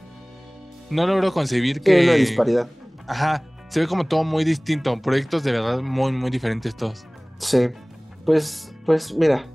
No logro concebir que. una disparidad. Ajá. Se ve como todo muy distinto. Proyectos de verdad muy, muy diferentes todos. Sí. Pues, pues mira.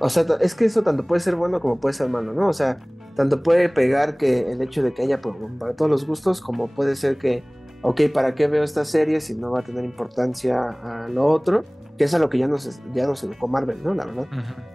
O sea, es que eso tanto puede ser bueno como puede ser malo, ¿no? O sea, tanto puede pegar que el hecho de que haya pues, para todos los gustos, como puede ser que, ok, ¿para qué veo esta serie si no va a tener importancia a lo otro? Que es a lo que ya nos, ya nos educó Marvel, ¿no? La verdad.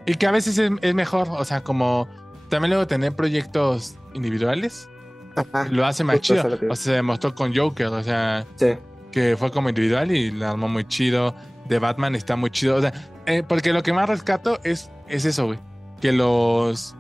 Y que a veces es, es mejor, o sea, como también luego tener proyectos individuales Ajá. lo hace más chido. eso es que- O sea, se demostró con Joker, o sea, Sí. que fue como individual y la armó muy chido. De Batman está muy chido. O sea, eh, porque lo que más rescato es, es eso, güey. Que los,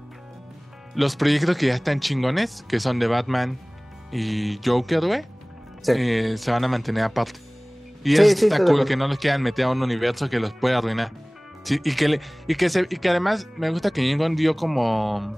los proyectos que ya están chingones, que son de Batman y Joker, güey, Sí. eh, se van a mantener aparte. Y Sí, eso sí, está cool, que no los quieran meter a un universo que los puede arruinar. Sí, y que, le- y que, se, y que además me gusta que Jingon dio como...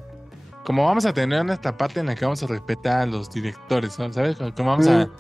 Como vamos a tener nuestra parte en la que vamos a respetar a los directores, ¿no? ¿sabes? Como, vamos a... Mm.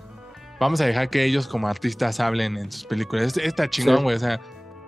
Vamos a dejar que ellos como artistas hablen en sus películas. Está chingón, güey. O sea,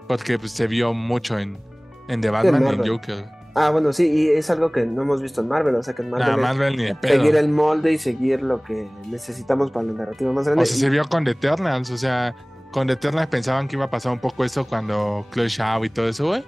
porque pues, se vio mucho en, en The Batman y en. Joker. Ah, bueno, sí, y es algo que no hemos visto en Marvel, o sea, que en Marvel es Marvel ni de pedo. seguir el molde y seguir lo que necesitamos para la narrativa más grande. O sea, se vio con The Eternals. O sea, con The Eternals pensaban que iba a pasar un poco eso cuando Chloe Shaw y todo eso, güey.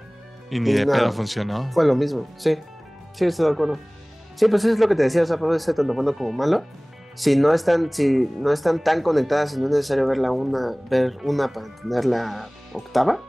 Y ni Y de nada. pedo funcionó. Fue lo mismo, sí. Sí, estoy de acuerdo. Sí, pues eso es lo que te decía, o sea, puede ser tanto bueno como malo. si no están, si no están tan conectadas y no es necesario verla una, ver una para entender la octava,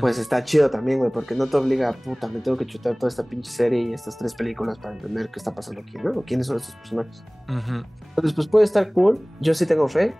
pues está chido también, güey, porque no te obliga, puta, me tengo que chutar toda esta pinche serie y estas tres películas para entender qué está pasando aquí, ¿no? O quiénes son estos personajes. Entonces, pues puede estar cool. Yo sí tengo fe.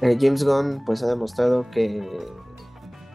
Eh, James Gunn, pues ha demostrado que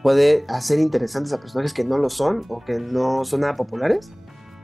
puede hacer interesantes a personajes que no lo son o que no son nada populares.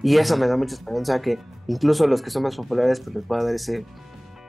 Y eso me da mucha esperanza que incluso los que son más populares, pues les pueda dar ese,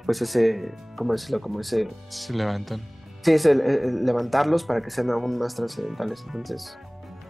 pues ese, ¿cómo decirlo? Como ese... Se levantan. Sí, es el, levantarlos para que sean aún más trascendentales. Entonces,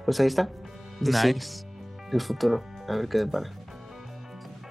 pues ahí está. Nice. el futuro, a ver qué depara.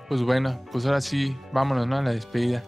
Pues bueno, pues ahora sí, vámonos, ¿no? A la despedida.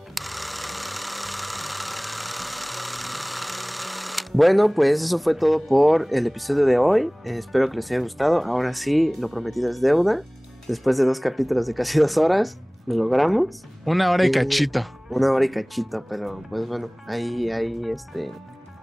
Bueno, pues eso fue todo por el episodio de hoy. Eh, espero que les haya gustado. Ahora sí, lo prometido es deuda. Después de dos capítulos de casi dos horas, lo logramos. Una hora y, cachito. Una hora y cachito, pero pues bueno, ahí, ahí este,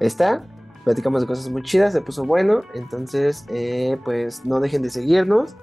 está. Platicamos de cosas muy chidas, se puso bueno. Entonces, eh, pues no dejen de seguirnos.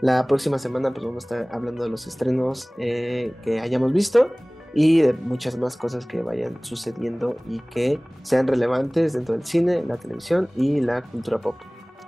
La próxima semana pues vamos a estar hablando de los estrenos eh, que hayamos visto y de muchas más cosas que vayan sucediendo y que sean relevantes dentro del cine, la televisión y la cultura pop.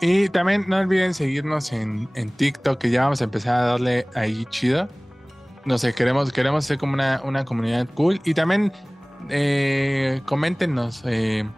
Y también no olviden seguirnos en, TikTok, que ya vamos a empezar a darle ahí chido. No sé, queremos, queremos ser como una, una comunidad cool. Y también eh, coméntenos, eh,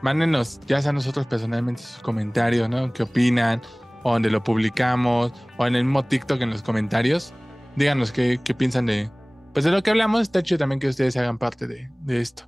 mándenos, ya sea nosotros personalmente, sus comentarios, ¿no? ¿Qué opinan? O donde lo publicamos, o en el mismo TikTok en los comentarios. Díganos qué, qué piensan de, pues de lo que hablamos, está chido también que ustedes hagan parte de, esto.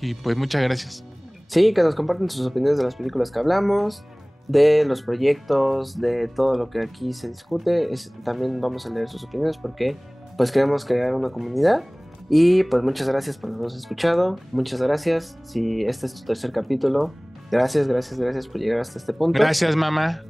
Y pues muchas gracias. Sí, que nos comparten sus opiniones de las películas que hablamos, de los proyectos, de todo lo que aquí se discute. Es, también vamos a leer sus opiniones porque pues queremos crear una comunidad. Y pues muchas gracias por habernos escuchado. Muchas gracias. Si este es tu tercer capítulo, gracias, gracias, gracias por llegar hasta este punto. Gracias, mamá.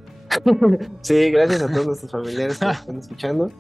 sí, gracias a todos nuestros familiares que nos están escuchando.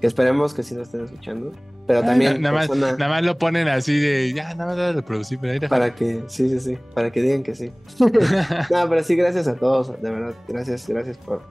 Que esperemos que sí lo estén escuchando. Pero también. nada, más, nada más lo ponen así de. Ya, nada más de reproducir. Pero para que. Sí, sí, sí. Para que digan que sí. no, pero sí, gracias a todos. De verdad. Gracias, gracias por,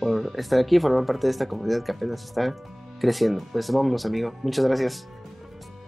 por estar aquí, formar parte de esta comunidad que apenas está creciendo. Pues vámonos, amigo. Muchas gracias.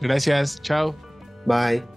Gracias. Chao. Bye.